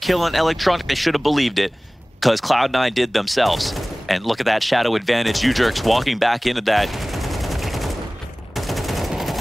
kill on Electronic, they should have believed it because Cloud9 did themselves. And look at that shadow advantage. ewjerkz walking back into that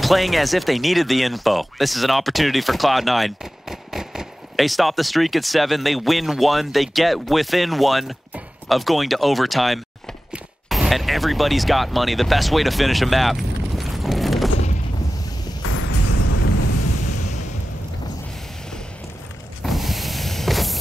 playing as if they needed the info. This is an opportunity for Cloud9. They stop the streak at seven. They win one. They get within one of going to overtime. And everybody's got money. The best way to finish a map.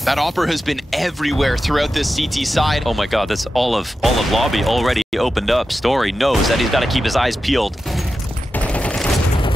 that offer has been everywhere throughout this CT side. Oh my god, that's all of all of lobby already opened up. Story knows that he's got to keep his eyes peeled.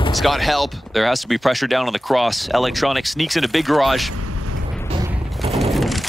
He's got help. There has to be pressure down on the cross. Electronic sneaks into big garage.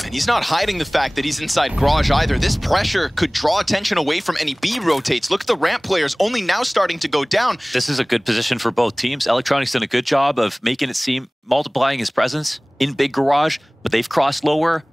And he's not hiding the fact that he's inside garage either. This pressure could draw attention away from any B rotates. Look at the ramp players only now starting to go down. This is a good position for both teams. Electronic's done a good job of making it seem multiplying his presence in big garage, but they've crossed lower.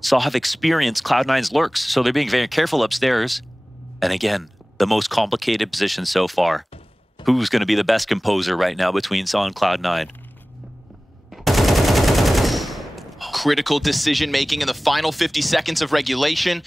Saw have experienced Cloud9's lurks, so they're being very careful upstairs. And again, the most complicated position so far. Who's going to be the best composer right now between Saw and Cloud9? Critical decision making in the final 50 seconds of regulation.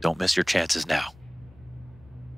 Don't miss your chances now.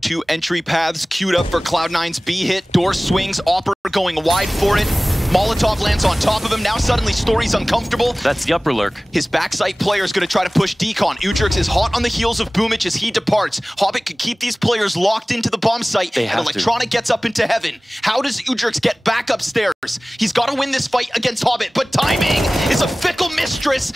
Two entry paths queued up for Cloud9's B hit. Door swings, Opera going wide for it. Molotov lands on top of him. Now suddenly Story's uncomfortable. That's the upper lurk. His backside player is going to try to push Decon. ewjerkz is hot on the heels of Boombl4 as he departs. Hobbit could keep these players locked into the bomb site, They and have to. Electronic gets up into heaven. How does ewjerkz get back upstairs? He's got to win this fight against Hobbit, but timing is a fickle mistress.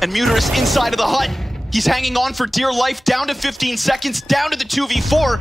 And MUTiRiS inside of the hut. He's hanging on for dear life, down to 15 seconds, down to the 2v4.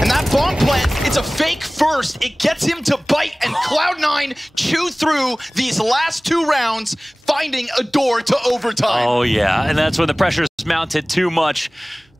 And that bomb plant, it's a fake first. It gets him to bite, and Cloud9 chew through these last two rounds, finding a door to overtime. Oh, yeah. And that's when the pressure's mounted too much.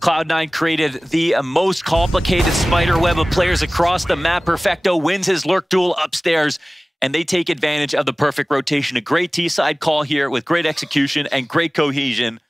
Cloud9 created the most complicated spider web of players across the map. Perfecto wins his lurk duel upstairs, and they take advantage of the perfect rotation. A great T-side call here with great execution and great cohesion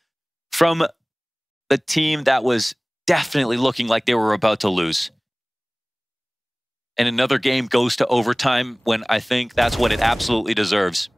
from the team that was definitely looking like they were about to lose. And another game goes to overtime when I think that's what it absolutely deserves.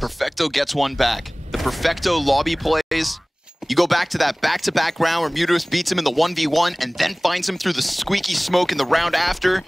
Perfecto gets one back. The Perfecto lobby plays. You go back to that back-to-back round where MUTiRiS beats him in the 1v1 and then finds him through the squeaky smoke in the round after.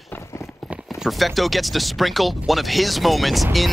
Perfecto gets to sprinkle one of his moments in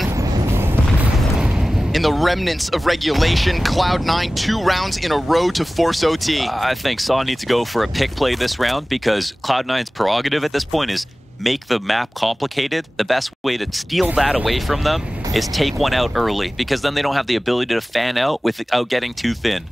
in the remnants of regulation. Cloud9, two rounds in a row to force OT. Uh, I think Saw needs to go for a pick play this round because Cloud9's prerogative at this point is make the map complicated. The best way to steal that away from them is take one out early because then they don't have the ability to fan out without getting too thin.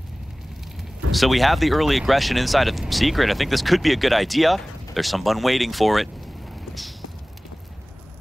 So we have the early aggression inside of Secret. I think this could be a good idea. There's someone waiting for it.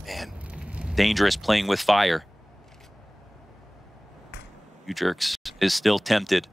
Man, Dangerous playing with fire. You jerks is still tempted.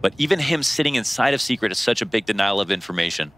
But even him sitting inside of Secret is such a big denial of information.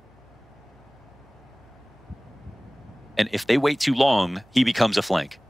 And if they wait too long, he becomes a flank.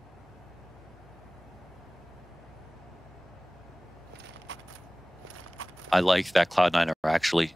I like that Cloud9 are actually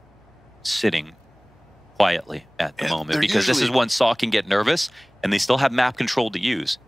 sitting quietly at the Yeah, moment because this is when Saw can get nervous and they still have map control to use.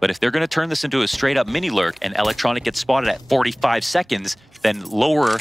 But if they're going to turn this into a straight up mini lurk and Electronic gets spotted at 45 seconds, then lower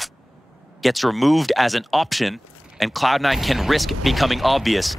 gets removed as an option and Cloud9 can risk becoming obvious.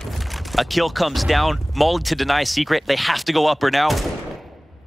A kill comes down, Molly to deny secret. They have to go upper now.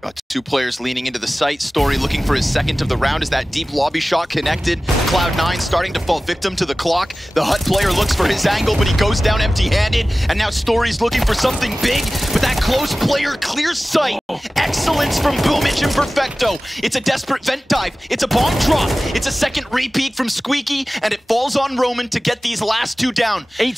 Got two players leaning into the site. Story looking for his second of the round Is that deep lobby shot connected. Cloud9 starting to fall victim to the clock. The Hut player looks for his angle, but he goes down empty-handed. And now Story's looking for something big, but that close player clears site. Excellence from Boombl4 and Perfecto. It's a desperate vent dive. It's a bomb drop. It's a second repeat from Squeaky, and it falls on Roman to get these last two down. Eight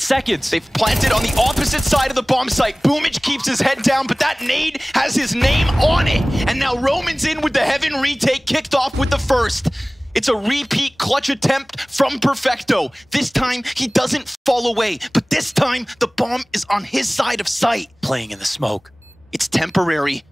seconds. They've planted on the opposite side of the bomb site. Boombl4 keeps his head down, but that nade has his name on it. And now Roman's in with the Heaven retake, kicked off with the first. It's a repeat clutch attempt from Perfecto. This time, he doesn't fall away, but this time, the bomb is on his side of site. playing in the smoke. It's temporary,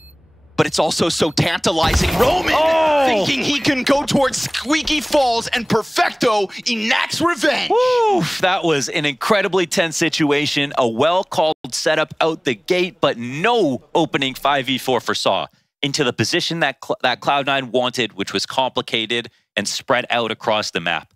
but it's also so tantalizing. Roman Oh! thinking he can go towards Squeaky Falls, and Perfecto enacts revenge. Woo! That was an incredibly tense situation. A well-called setup out the gate, but no opening 5v4 for Saw into the position that, Cl- that Cloud9 wanted, which was complicated and spread out across the map.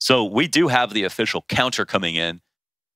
So we do have the official counter coming in,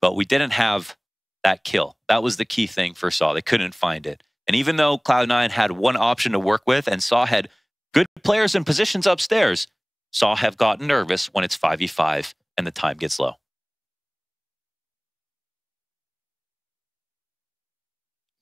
but we didn't have that kill. That was the key thing for Saw. They couldn't find it. And even though Cloud9 had one option to work with and Saw had good players in positions upstairs, Saw have gotten nervous when it's 5v5 and the time gets low.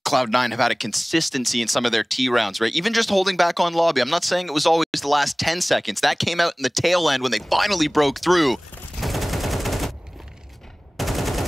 Cloud9 have had a consistency in some of their T rounds, right? Even just holding back on lobby. I'm not saying it was always the last 10 seconds. That came out in the tail end when they finally broke through.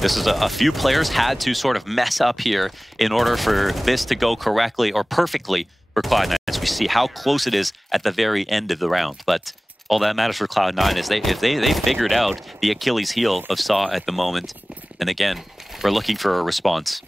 This is a, a few players had to sort of mess up here in order for this to go correctly or perfectly for Cloud9 as we see how close it is at the very end of the round. But all that matters for Cloud9 is they if they, they figured out the Achilles heel of Saw at the moment. And again, we're looking for a response.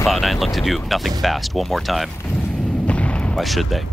Cloud9 look to do nothing fast one more time. Why should they?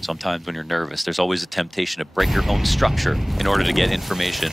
Sometimes when you're nervous, there's always a temptation to break your own structure in order to get information.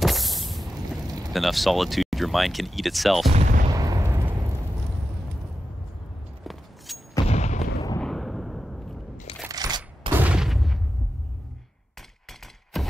With enough solitude, your mind can eat itself.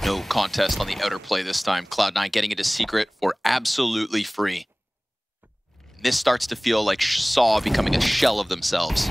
No contest on the outer play this time. Cloud9 getting into secret for absolutely free. This starts to feel like Saw becoming a shell of themselves.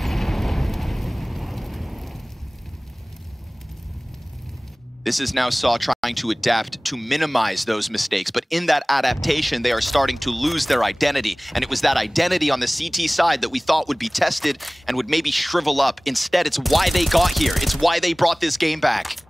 This is now Saw trying to adapt to minimize those mistakes, but in that adaptation, they are starting to lose their identity. And it was that identity on the CT side that we thought would be tested and would maybe shrivel up. Instead, it's why they got here. It's why they brought this game back.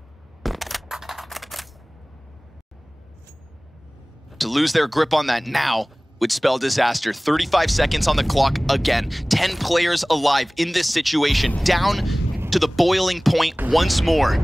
To lose their grip on that now would spell disaster. 35 seconds on the clock again. 10 players alive in this situation. Down to the boiling point once more.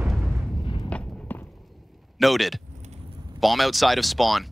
Noted. Bomb outside of spawn.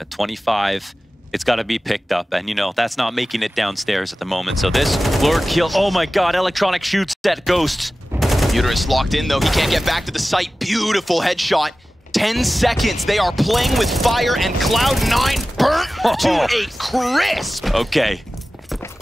At 25, it's got to be picked up. And, you know, that's not making it downstairs at the moment. So this lure kill, oh my god, Electronic shoots at Ghost. MUTiRiS locked in though. He can't get back to the site. Beautiful headshot. 10 seconds. They are playing with fire and Cloud9 burnt to a crisp. Okay.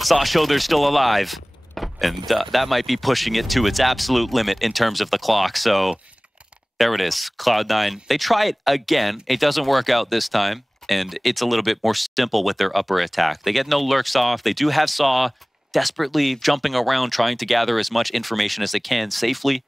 Saw Shoulder's still alive. And uh, that might be pushing it to its absolute limit in terms of the clock. So there it is. Cloud9. They try it again. It doesn't work out this time. And it's a little bit more simple with their upper attack. They get no lurks off. They do have Saw desperately jumping around, trying to gather as much information as they can safely.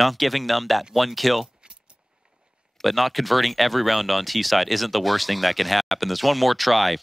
Not giving them that one kill. But not converting every round on T side isn't the worst thing that can happen. There's one more try.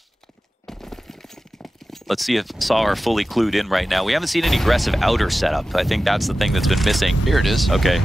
Let's see if Saw are fully clued in right now. We haven't seen any aggressive outer setup. I think that's the thing that's been missing. Here it is. Okay.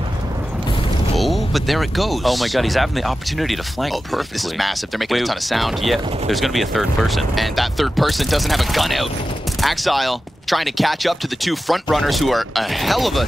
Oh, but there it goes. Oh my god, he's having the opportunity to flank Oh, perfectly. This is massive. They're making Wait, a ton of sound. Yeah, there's going to be a third person. And that third person doesn't have a gun out. Ax1Le trying to catch up to the two front runners who are a hell of a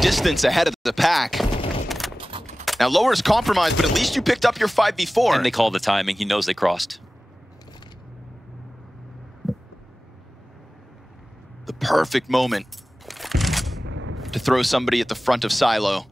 distance ahead of the pack. Now, lower is compromised, but at least you picked up your 5v4. And they call the timing. He knows they crossed. The perfect moment to throw somebody at the front of Silo,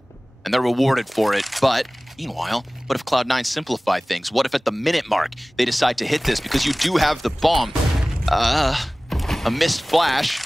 and they're rewarded for it. But meanwhile, what if Cloud9 simplify things? What if at the minute mark they decide to hit this because you do have the bomb? Uh, a missed flash,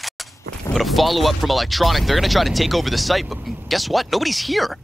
but a follow-up from Electronic. They're going to try to take over the site, but guess what? Nobody's here.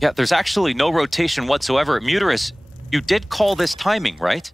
Yeah, there's actually no rotation whatsoever. MUTiRiS, you did call this timing, right?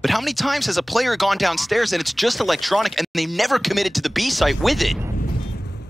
But how many times has a player gone downstairs and it's just electronic and they never committed to the B site with it?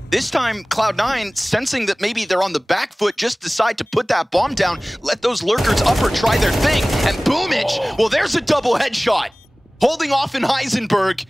This time, Cloud9, sensing that maybe they're on the back foot, just decide to put that bomb down, let those lurkers upper try their thing, and Boomich, oh. well, there's a double headshot. Holding off in Heisenberg.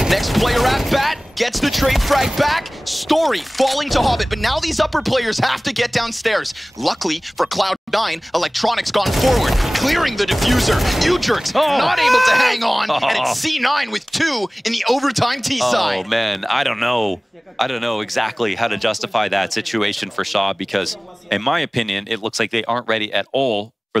Next player at bat, gets the trade frag back. Story falling to Hobbit, but now these upper players have to get downstairs. Luckily for Cloud9, Electronics gone forward, clearing the diffuser. ewjerkz Oh. not able to hang on, oh. and it's C9 with two in the overtime T side. Oh man, I don't know. I don't know exactly how to justify that situation for Shaw because, in my opinion, it looks like they aren't ready at all for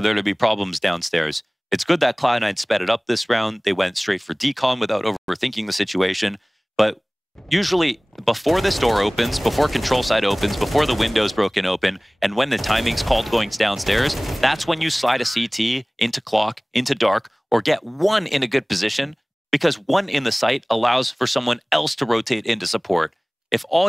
there to be problems downstairs. It's good that Cloud9 sped it up this round. They went straight for decon without overthinking the situation. But usually, before this door opens, before control side opens, before the window's broken open, and when the timing's called going downstairs, that's when you slide a CT into clock, into dark, or get one in a good position because one in the site allows for someone else to rotate into support. If all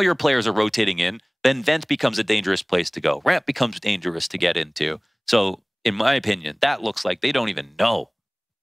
your players are rotating in, then vent becomes a dangerous place to go. Ramp becomes dangerous to get into. So, in my opinion, that looks like they don't even know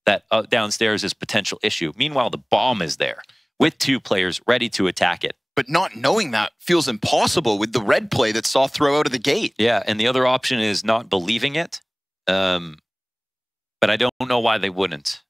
that uh, downstairs is potential issue. Meanwhile, the bomb is there with two players ready to attack it. But not knowing that feels impossible with the red play that saw throw out of the gate. Yeah, and the other option is not believing it. Um, but I don't know why they wouldn't.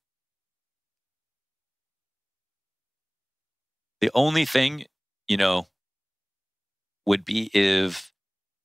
The only thing, you know, would be if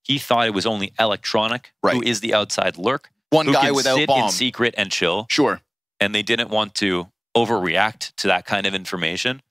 he thought it was only electronic, who Right. is the outside lurk, One who guy can without sit bomb. in secret and chill, Sure. and they didn't want to overreact to that kind of information.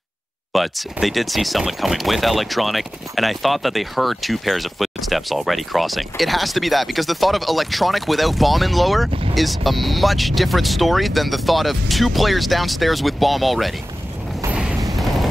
But they did see someone coming with electronic, and I thought that they heard two pairs of footsteps already crossing. It has to be that because the thought of electronic without bomb in lower is a much different story than the thought of two players downstairs with bomb already.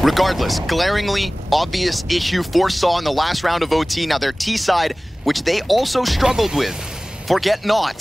Regardless, glaringly obvious issue foresaw in the last round of OT. Now their T side, which they also struggled with. Forget not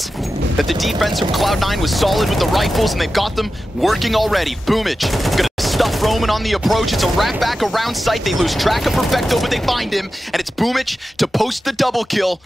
that the defense from Cloud9 was solid with the rifles and they've got them working already. Boombl4 gonna stuff Roman on the approach. It's a wrap back around site. They lose track of Perfecto, but they find him. And it's Boombl4 to post the double kill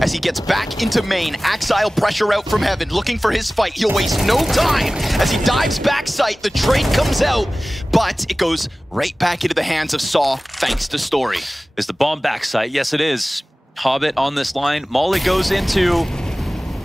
as he gets back into main. Ax1Le pressure out from heaven, looking for his fight. He'll waste no time as he dives back site. The trade comes out, but it goes right back into the hands of Saw, thanks to Story. Is the bomb back site? Yes, it is. Hobbit on this line. Molly goes into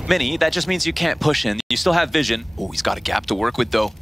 Mini. That just means you can't push in. You still have vision. Oh, he's got a gap to work with, though.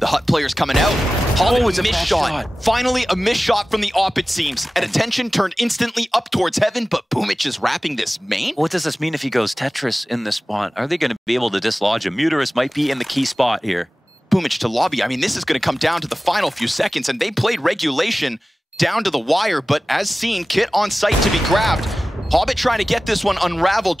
The Hut player's coming out. Oh, it's a missed bad shot. shot. Finally, a miss shot from the op, it seems. And attention turned instantly up towards heaven, but Boombl4 is wrapping this main? What does this mean if he goes Tetris in this spot? Are they going to be able to dislodge him? MUTiRiS might be in the key spot here. Boombl4 to lobby. I mean, this is going to come down to the final few seconds, and they played regulation down to the wire, but as seen, Kit on site to be grabbed. Hobbit trying to get this one unraveled,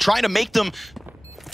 trying to make them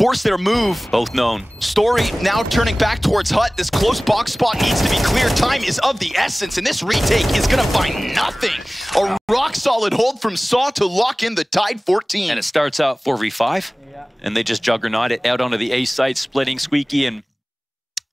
force their move. Both known. Story now turning back towards Hut. This close box spot needs to be clear. Time is of the essence, and this retake is going to find nothing. A rock solid hold from Saw to lock in the tied 14. And it starts out 4v5. And they just juggernaut it out onto the A site, splitting Squeaky and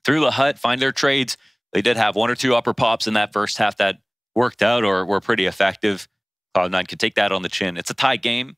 through the hut, find their trades. They did have one or two upper pops in that first half that worked out or were pretty effective. Cloud9 could take that on the chin. It's a tie game,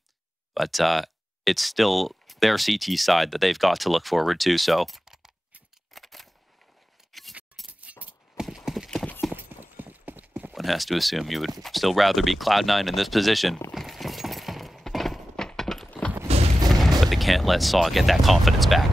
but uh, it's still their CT side that they've got to look forward to. So one has to assume you would still rather be Cloud9 in this position. But they can't let Saw get that confidence back.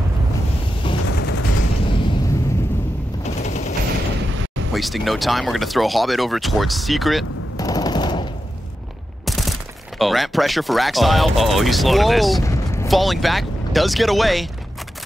Wasting no time, we're going to throw Hobbit over towards Secret. Oh, Ramp pressure for Axile. oh, oh, he's slow to Whoa. this. Falling back, does get away.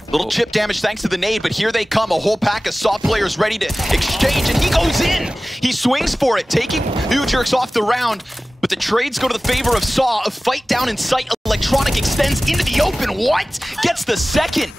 Little oh. chip damage thanks to the nade, but here they come. A whole pack of soft players ready to exchange, and he goes in. He swings for it, taking ewjerkz off the round. But the trades go to the favor of Saw. A fight down in site. Electronic extends into the open. What? Gets the second.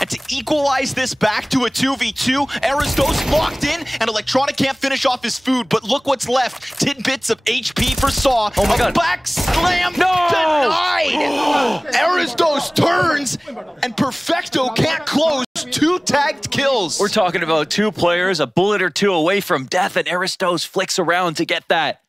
And to equalize this back to a 2v2, arrozdoce locked in, and Electronic can't finish off his food, but look what's left. Tidbits of HP for Saw. Oh my a God. back slam No! denied! arrozdoce turns, and Perfecto can't close. Two tagged kills. We're talking about two players, a bullet or two away from death, and arrozdoce flicks around to get that.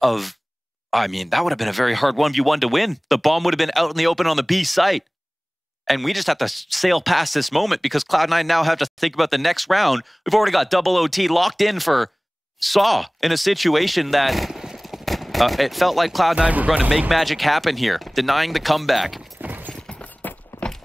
Of, I mean, that would have been a very hard 1v1 to win. The bomb would have been out in the open on the B site. And we just have to sail past this moment because Cloud9 now have to think about the next round. We've already got double OT locked in for Saw in a situation that uh, it felt like Cloud9 were going to make magic happen here, denying the comeback.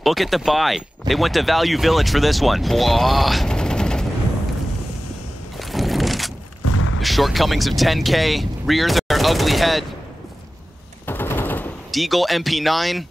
Look at the buy. They went to Value Village for this one. Whoa. The shortcomings of 10K rear their ugly head. Deagle MP9.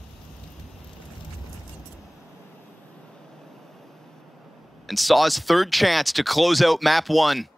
And Saw's third chance to close out map one.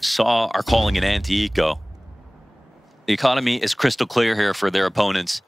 Saw are calling an anti-eco. The economy is crystal clear here for their opponents.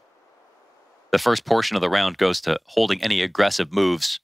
The first portion of the round goes to holding any aggressive moves.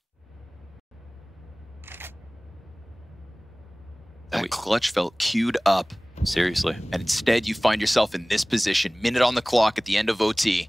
That we- clutch felt queued up. Seriously. And instead you find yourself in this position, minute on the clock at the end of OT.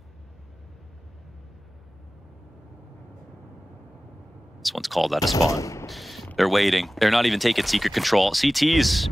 This one's called out of spawn. They're waiting. They're not even taking secret control. CTs,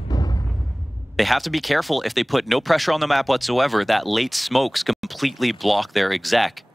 they have to be careful if they put no pressure on the map whatsoever. That late smokes completely block their exec.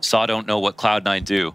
Saw don't know what Cloud9 do.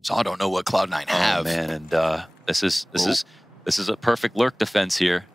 So I don't know what Cloud9 have. Oh man, and uh, this is this Oh. is this is a perfect lurk defense here.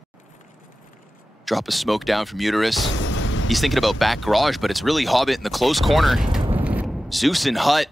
Drop a smoke down from Uterus. He's thinking about back garage, but it's really HObbit in the close corner. Zeus and Hut.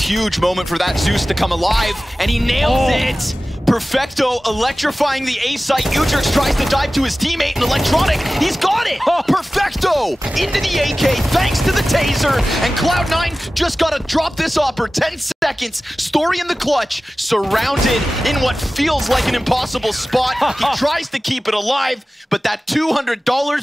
Huge moment for that Zeus to come alive, and he nails oh. it! Perfecto electrifying the A site. Utrix tries to dive to his teammate and electroNic. He's got it! Perfecto! Into the AK thanks to the taser. And Cloud9 just gotta drop this opper. 10 seconds. Story in the clutch. Surrounded in what feels like an impossible spot. he tries to keep it alive, but that $200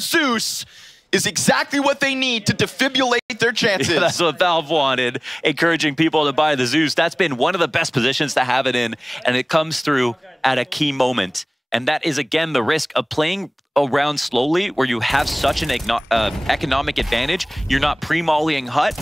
Zeus is exactly what they need to defibrillate their chances. That's what Valve wanted, encouraging people to buy the Zeus. That's been one of the best positions to have it in, and it comes through at a key moment. And that is, again, the risk of playing around slowly where you have such an uh, economic advantage. You're not pre-mollying Hut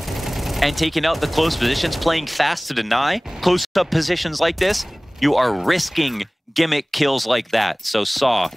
and taking out the close positions, playing fast to deny. Close-up positions like this, you are risking gimmick kills like that. So Saw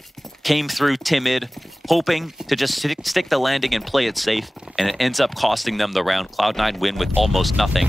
came through timid, hoping to just stick, stick the landing and play it safe, and it ends up costing them the round. Cloud9 win with almost nothing.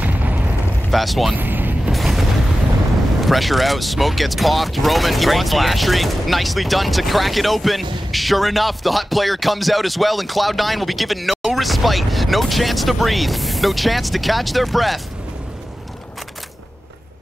Fast one. Pressure out, smoke gets popped. Roman, he Great wants flash. the entry. Nicely done to crack it open. Sure enough, the hot player comes out as well, and Cloud9 will be given no respite, no chance to breathe, no chance to catch their breath.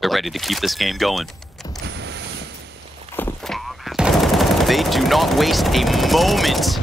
They're ready to keep this game going. They do not waste a moment.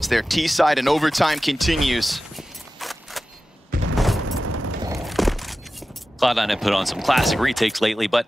It's their T side and overtime continues. Cloud9 have put on some classic retakes lately, but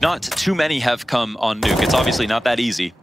not too many have come on Nuke. It's obviously not that easy.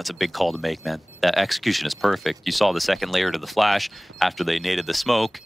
That's a big call to make, man. That execution is perfect. You saw the second layer to the flash after they naded the smoke.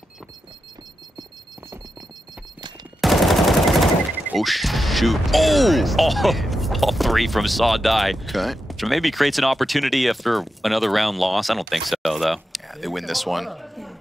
Oh, shoot. Oh! All, all three from Saw die. Okay. Which maybe creates an opportunity after another round loss. I don't think so, though. Yeah, they win this one.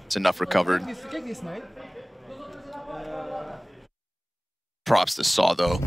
It's enough recovered. Kijk die snipe. Props to Saw, though.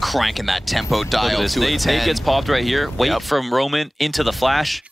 Cranking that tempo dial to a Nate, 10. Nate gets popped right here. Wait Yep. from Roman into the flash.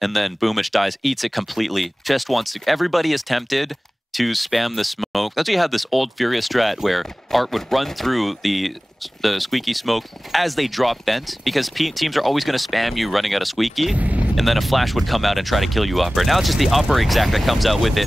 And then Boombl4 dies, eats it completely. Just wants to. Everybody is tempted to spam the smoke. That's why you have this old FURIA's strat where Art would run through the the squeaky smoke as they drop vent because pe teams are always going to spam you running out of squeaky and then a flash would come out and try to kill you upper. Now it's just the upper exact that comes out with it.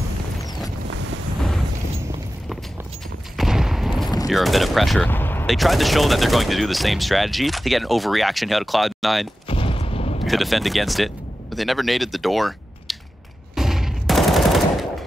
You're a bit of pressure. They tried to show that they're going to do the same strategy to get an overreaction out of Cloud9 to defend against it. But they never naded the door.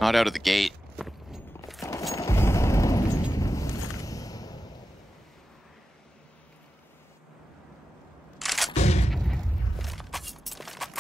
Not out of the gate.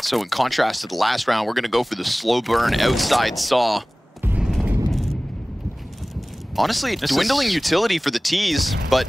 So in contrast to the last round, we're going to go for the slow burn outside saw. Honestly, This dwindling is- utility for the T's, but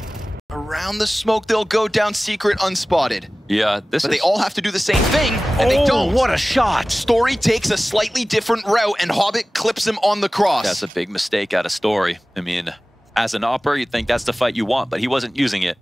around the smoke, they'll go down secret unspotted. Yeah, this But is... they all have to do the same thing, and they Oh, don't. what a shot! Story takes a slightly different route, and HObbit clips him on the cross. That's a big mistake out of Story. I mean, as an opper, you'd think that's the fight you want, but he wasn't using it.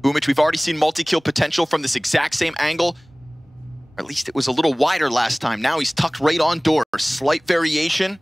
Boombl4, we've already seen multi-kill potential from this exact same angle. Or at least it was a little wider last time. Now he's tucked right on door. Slight variation,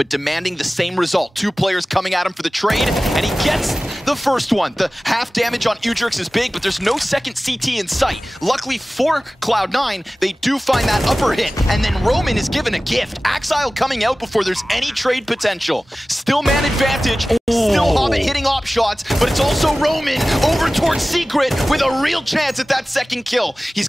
but demanding the same result. Two players coming at him for the trade, and he gets the first one. The half damage on Udrix is big, but there's no second CT in sight. Luckily for Cloud9, they do find that upper hit, and then Roman is given a gift. Ax1Le coming out before there's any trade potential. Still man advantage, still HObbit hitting op shots, but it's also Roman over towards Secret with a real chance at that second kill. He's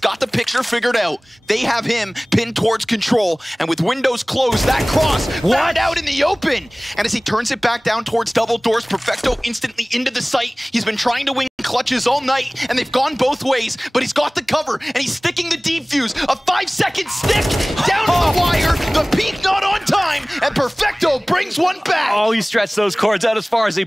got the picture figured out. They have him pinned towards control, and with windows closed, that cross found out in the open. And as he turns it back down towards double doors, Perfecto instantly into the site. He's been trying to win clutches all night, and they've gone both ways, but he's got the cover, and he's sticking the defuse. A five-second stick down to the oh. wire. The peek not on time, and Perfecto brings one back. Oh, he stretched those cords out as far as he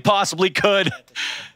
possibly could.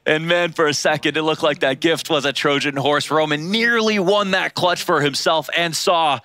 And man, for a second, it looked like that gift was a Trojan horse. Roman nearly won that clutch for himself and Saw,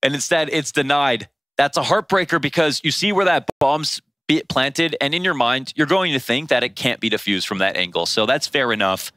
and instead it's denied. That's a heartbreaker because you see where that bomb's be planted, and in your mind, you're going to think that it can't be diffused from that angle. So that's fair enough.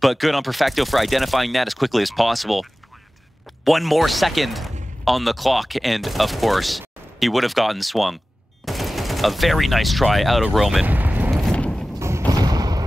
But good on Perfecto for identifying that as quickly as possible. One more second on the clock, and of course, he would have gotten swung. A very nice try out of Roman.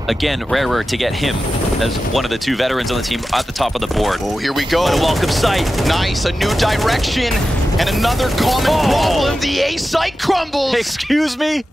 Again, rarer to get him as one of the two veterans on the team at the top of the board. Oh, here we go. What a welcome sight. Nice, a new direction, and another common Oh. problem. The A site crumbles. Excuse me?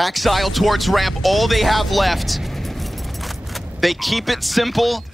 Ax1Le towards ramp, all they have left. They keep it simple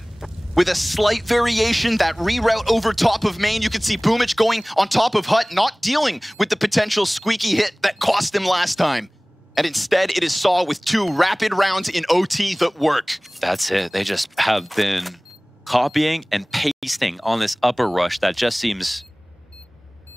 with a slight variation, that reroute over top of main. You can see Boombl4 going on top of Hut, not dealing with the potential squeaky hit that cost him last time. And instead, it is Saw with two rapid rounds in OT that work. That's it. They just have been copying and pasting on this upper rush that just seems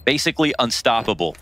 basically unstoppable.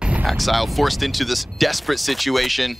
Ax1Le forced into this desperate situation.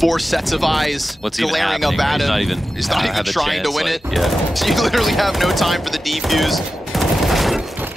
Four sets of eyes What's even glaring up at He's him. not even, He's not even have a trying to win like, it. Yeah. So you literally have no time for the defuse.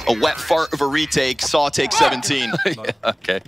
A wet fart of a retake. Saw take 17. Yeah, okay.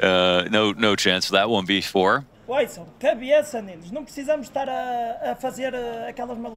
Uh, no, no chance for that one before. Ouçam, cabeça, neles. Não precisamos estar a, a fazer uh, aquelas mal...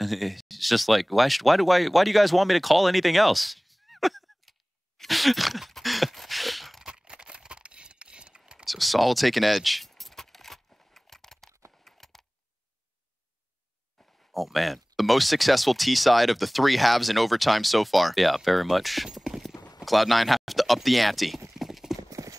It's just like, why, sh- why do I, why do you guys want me to call anything else? So Saw will take an edge. Oh man, The most successful T side of the three halves in overtime so far. yeah, very much. Cloud9 have to up the ante.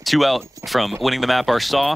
Two out from winning the map are Saw.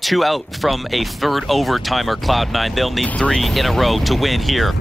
Two out from a third overtimer Cloud9. They'll need three in a row to win here.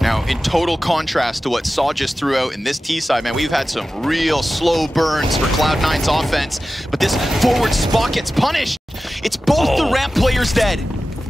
Now, in total contrast to what Saw just threw out in this T side, man, we've had some real slow burns for Cloud9's offense. But this forward spot gets punished. It's both the Oh. ramp players dead.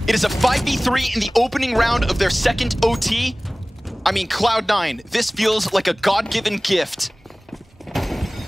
It is a 5v3 in the opening round of their second OT. I mean, Cloud9, this feels like a God-given gift.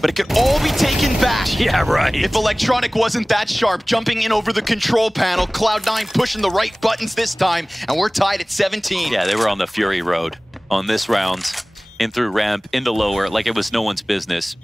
But it could all be taken back. Yeah, right. If electroNic wasn't that sharp, jumping in over the control panel, Cloud9 pushing the right buttons this time, and we're tied at 17. Yeah, they were on the Fury Road on this round, in through ramp, into lower, like it was no one's business.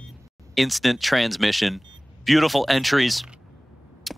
Instant transmission, beautiful entries.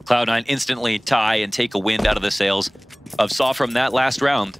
Cloud9 instantly tie and take a wind out of the sails of Saw from that last round.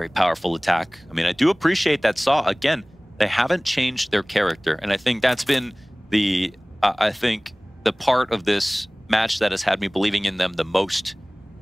Very powerful attack. I mean, I do appreciate that Saw. Again, they haven't changed their character. And I think that's been the, uh, I think, the part of this match that has had me believing in them the most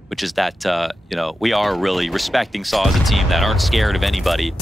which is that uh, you know we are really respecting Saw as a team that aren't scared of anybody,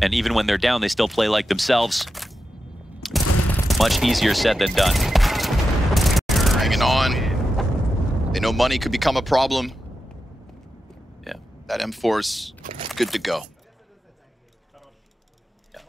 and even when they're down, they still play like themselves. Much easier said than done. Hanging on. They know money could become a problem. Yeah. That M4's good to go.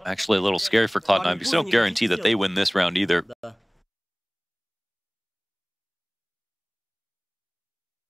Actually, a little scary for Cloud9 because they don't guarantee that they win this round either.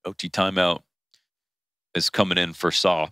OT timeout is coming in for Saw.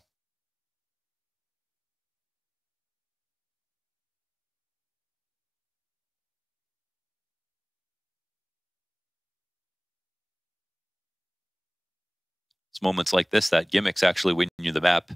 Moments like this that gimmicks actually win you the map.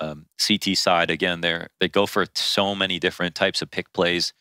Um, CT side again, they they go for so many different types of pick plays.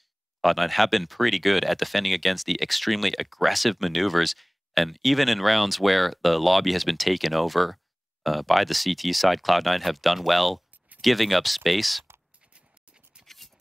Cloud9 have been pretty good at defending against the extremely aggressive maneuvers, and even in rounds where the lobby has been taken over uh, by the CT side, Cloud9 have done well, giving up space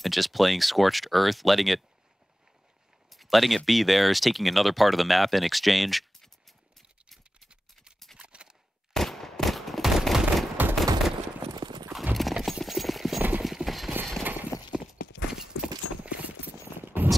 and just playing scorched earth, letting it letting it be theirs, taking another part of the map in exchange.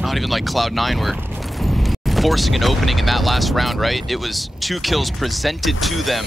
It's not even like Cloud9 were forcing an opening in that last round, right? It was two kills presented to them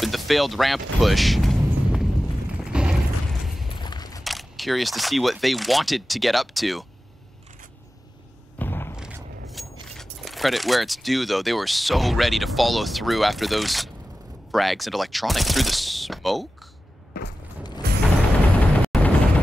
with the failed ramp push. Curious to see what they wanted to get up to. Credit where it's due, though. They were so ready to follow through after those frags and electroNic through the smoke.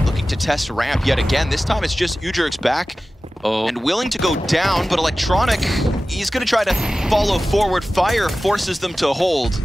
Looking to test ramp yet again. This time it's just ewjerkz's back Oh, and willing to go down, but electroNic, he's going to try to follow forward. Fire forces them to hold.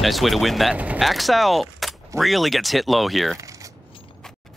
Nice way to win that. Ax1Le really gets hit low here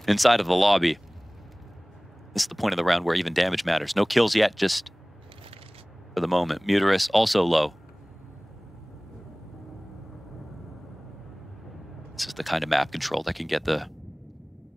inside of the lobby. This is the point of the round where even damage matters. No kills yet, just for the moment. MUTiRiS also low. This is the kind of map control that can get the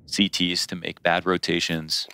CTs to make bad rotations.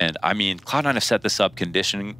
And I mean, Cloud9 have set this up conditioning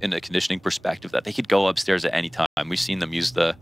in a conditioning perspective that they could go upstairs at any time. We've seen them use the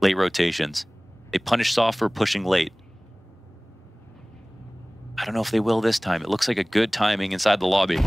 late rotations. They punish Soft for pushing late. I don't know if they will this time. It looks like a good timing inside the lobby.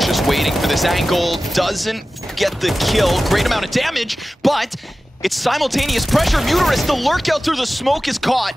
Just waiting for this angle. Doesn't get the kill. Great amount of damage, but it's simultaneous pressure. MUTiRiS, the lurk out through the smoke is caught.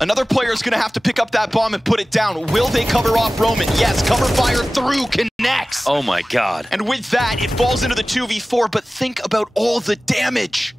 Another player is going to have to pick up that bomb and put it down. Will they cover off Roman? Yes, cover fire through connects. Oh my god. And with that, it falls into the 2v4, but think about all the damage.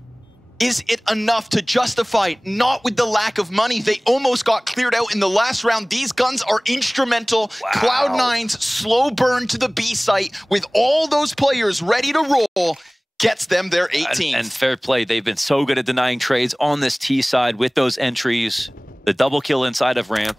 Is it enough to justify it? Not with the lack of money. They almost got cleared out in the last round. These guns are instrumental. Cloud9's slow burn to the B site with all those players ready to roll gets them their 18th. And, and fair play, they've been so good at denying trades on this T side with those entries. The double kill inside of ramp,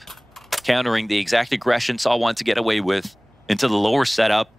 countering the exact aggression Saw wants to get away with into the lower setup.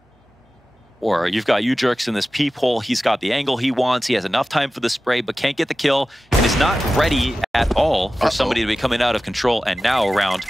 Or you've got ewjerkz in this peephole. He's got the angle he wants. He has enough time for the spray, but can't get the kill and is not ready at all for Uh-oh. somebody to be coming out of control. And now around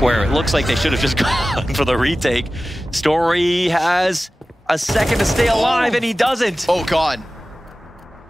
where it looks like they should have just gone for the retake. Story has a second to stay alive, oh. and he doesn't. oh God.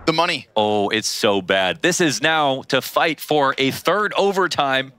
The money. Oh, it's so bad. This is now to fight for a third overtime.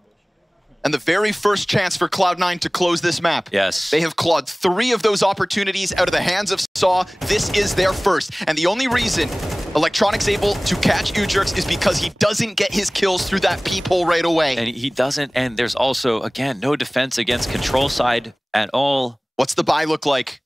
And the very first chance for Cloud9 to close this map. Yes. They have clawed three of those opportunities out of the hands of Saw. This is their first. And the only reason electroNic's able to catch ewjerkz is because he doesn't get his kills through that peephole right away. And he doesn't. And there's also, again, no defense against control side at all. What's the buy look like?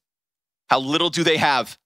How little do they have?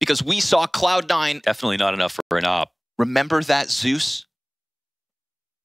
Because we saw Cloud9 Definitely not enough for an op. Remember that Zeus?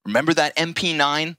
Remember that MP9?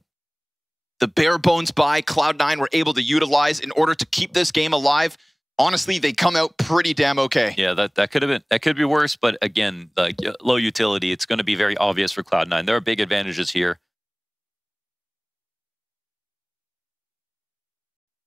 The bare bones buy Cloud9 were able to utilize in order to keep this game alive. Honestly, they come out pretty damn okay. Yeah, that, that could have been that could be worse, but again, like low utility, it's going to be very obvious for Cloud9. There are big advantages here.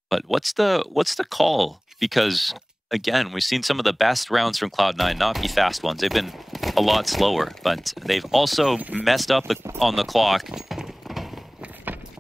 But what's the what's the call? Because again, we've seen some of the best rounds from Cloud9 not be fast ones. They've been a lot slower, but they've also messed up the, on the clock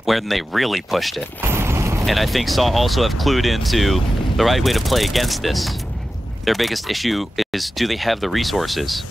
when they really pushed it. And I think Saw also have clued into the right way to play against this. Their biggest issue is do they have the resources?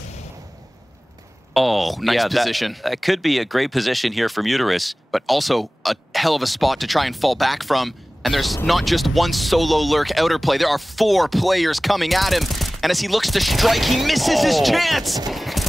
Oh, nice yeah, that- position. That, could be a great position here for MUTiRiS. But also a hell of a spot to try and fall back from And there's not just one solo lurk outer play. There are four players coming at him. And as he looks to strike, he misses his oh. chance.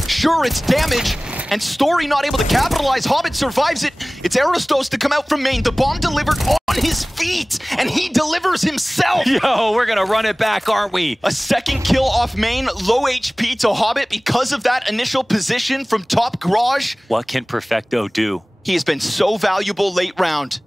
Sure, it's damage. And Story not able to capitalize. HObbit survives it. It's arrozdoce to come out from main. The bomb delivered on his feet. And he delivers himself. Yo, we're gonna run it back, aren't we? A second kill off main, low HP to HObbit because of that initial position from top garage. What can Perfecto do? He has been so valuable late round.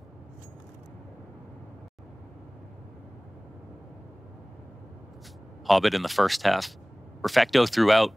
HObbit in the first half. Perfecto throughout.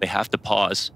They have to pause.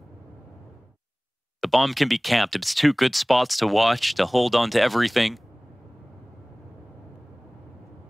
The bomb can be camped. It's two good spots to watch, to hold on to everything.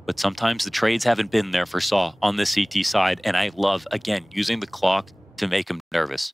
But sometimes the trades haven't been there for Saw on the CT side, and I love, again, using the clock to make him nervous.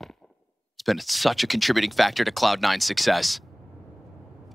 It's been such a contributing factor to Cloud9's success.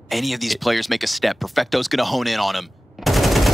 Any of these players make a step, Perfecto's gonna hone in on him.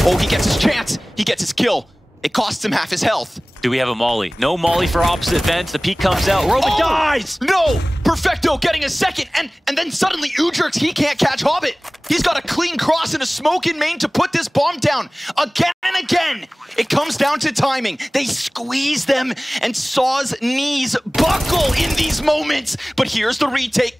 Oh, he gets his chance. He gets his kill. It costs him half his health. Do we have a Molly? No Molly for opposite vents. The peek comes out. Roman Oh, dies! No! Perfecto getting a second, and, and then suddenly Udrix, he can't catch HObbit. He's got a clean cross and a smoke in main to put this bomb down. Again and again. It comes down to timing. They squeeze them, and Saw's knees buckle in these moments. But here's the retake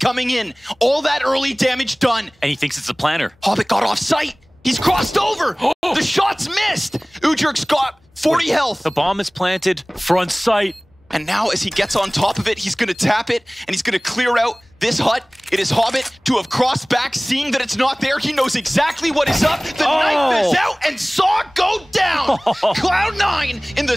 coming in. All that early damage done. And he thinks it's the planner. HObbit got off sight. He's crossed over. Oh. The shot's missed. Udrix got 40 health. The bomb is planted. Front sight. And now as he gets on top of it, he's gonna tap it and he's gonna clear out this hut. It is HObbit to have crossed back, seeing that it's not there. He knows exactly what is up. The oh. knife is Oh. out and Saw go down. Cloud9 in the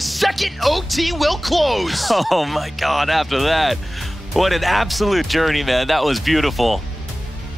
second OT will close. Oh my god, after that. What an absolute journey, man. That was beautiful.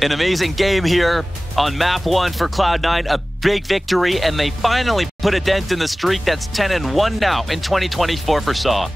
An amazing game here on map one for Cloud9. A big victory, and they finally put a dent in the streak that's 10 and 1 now in 2024 for Saw.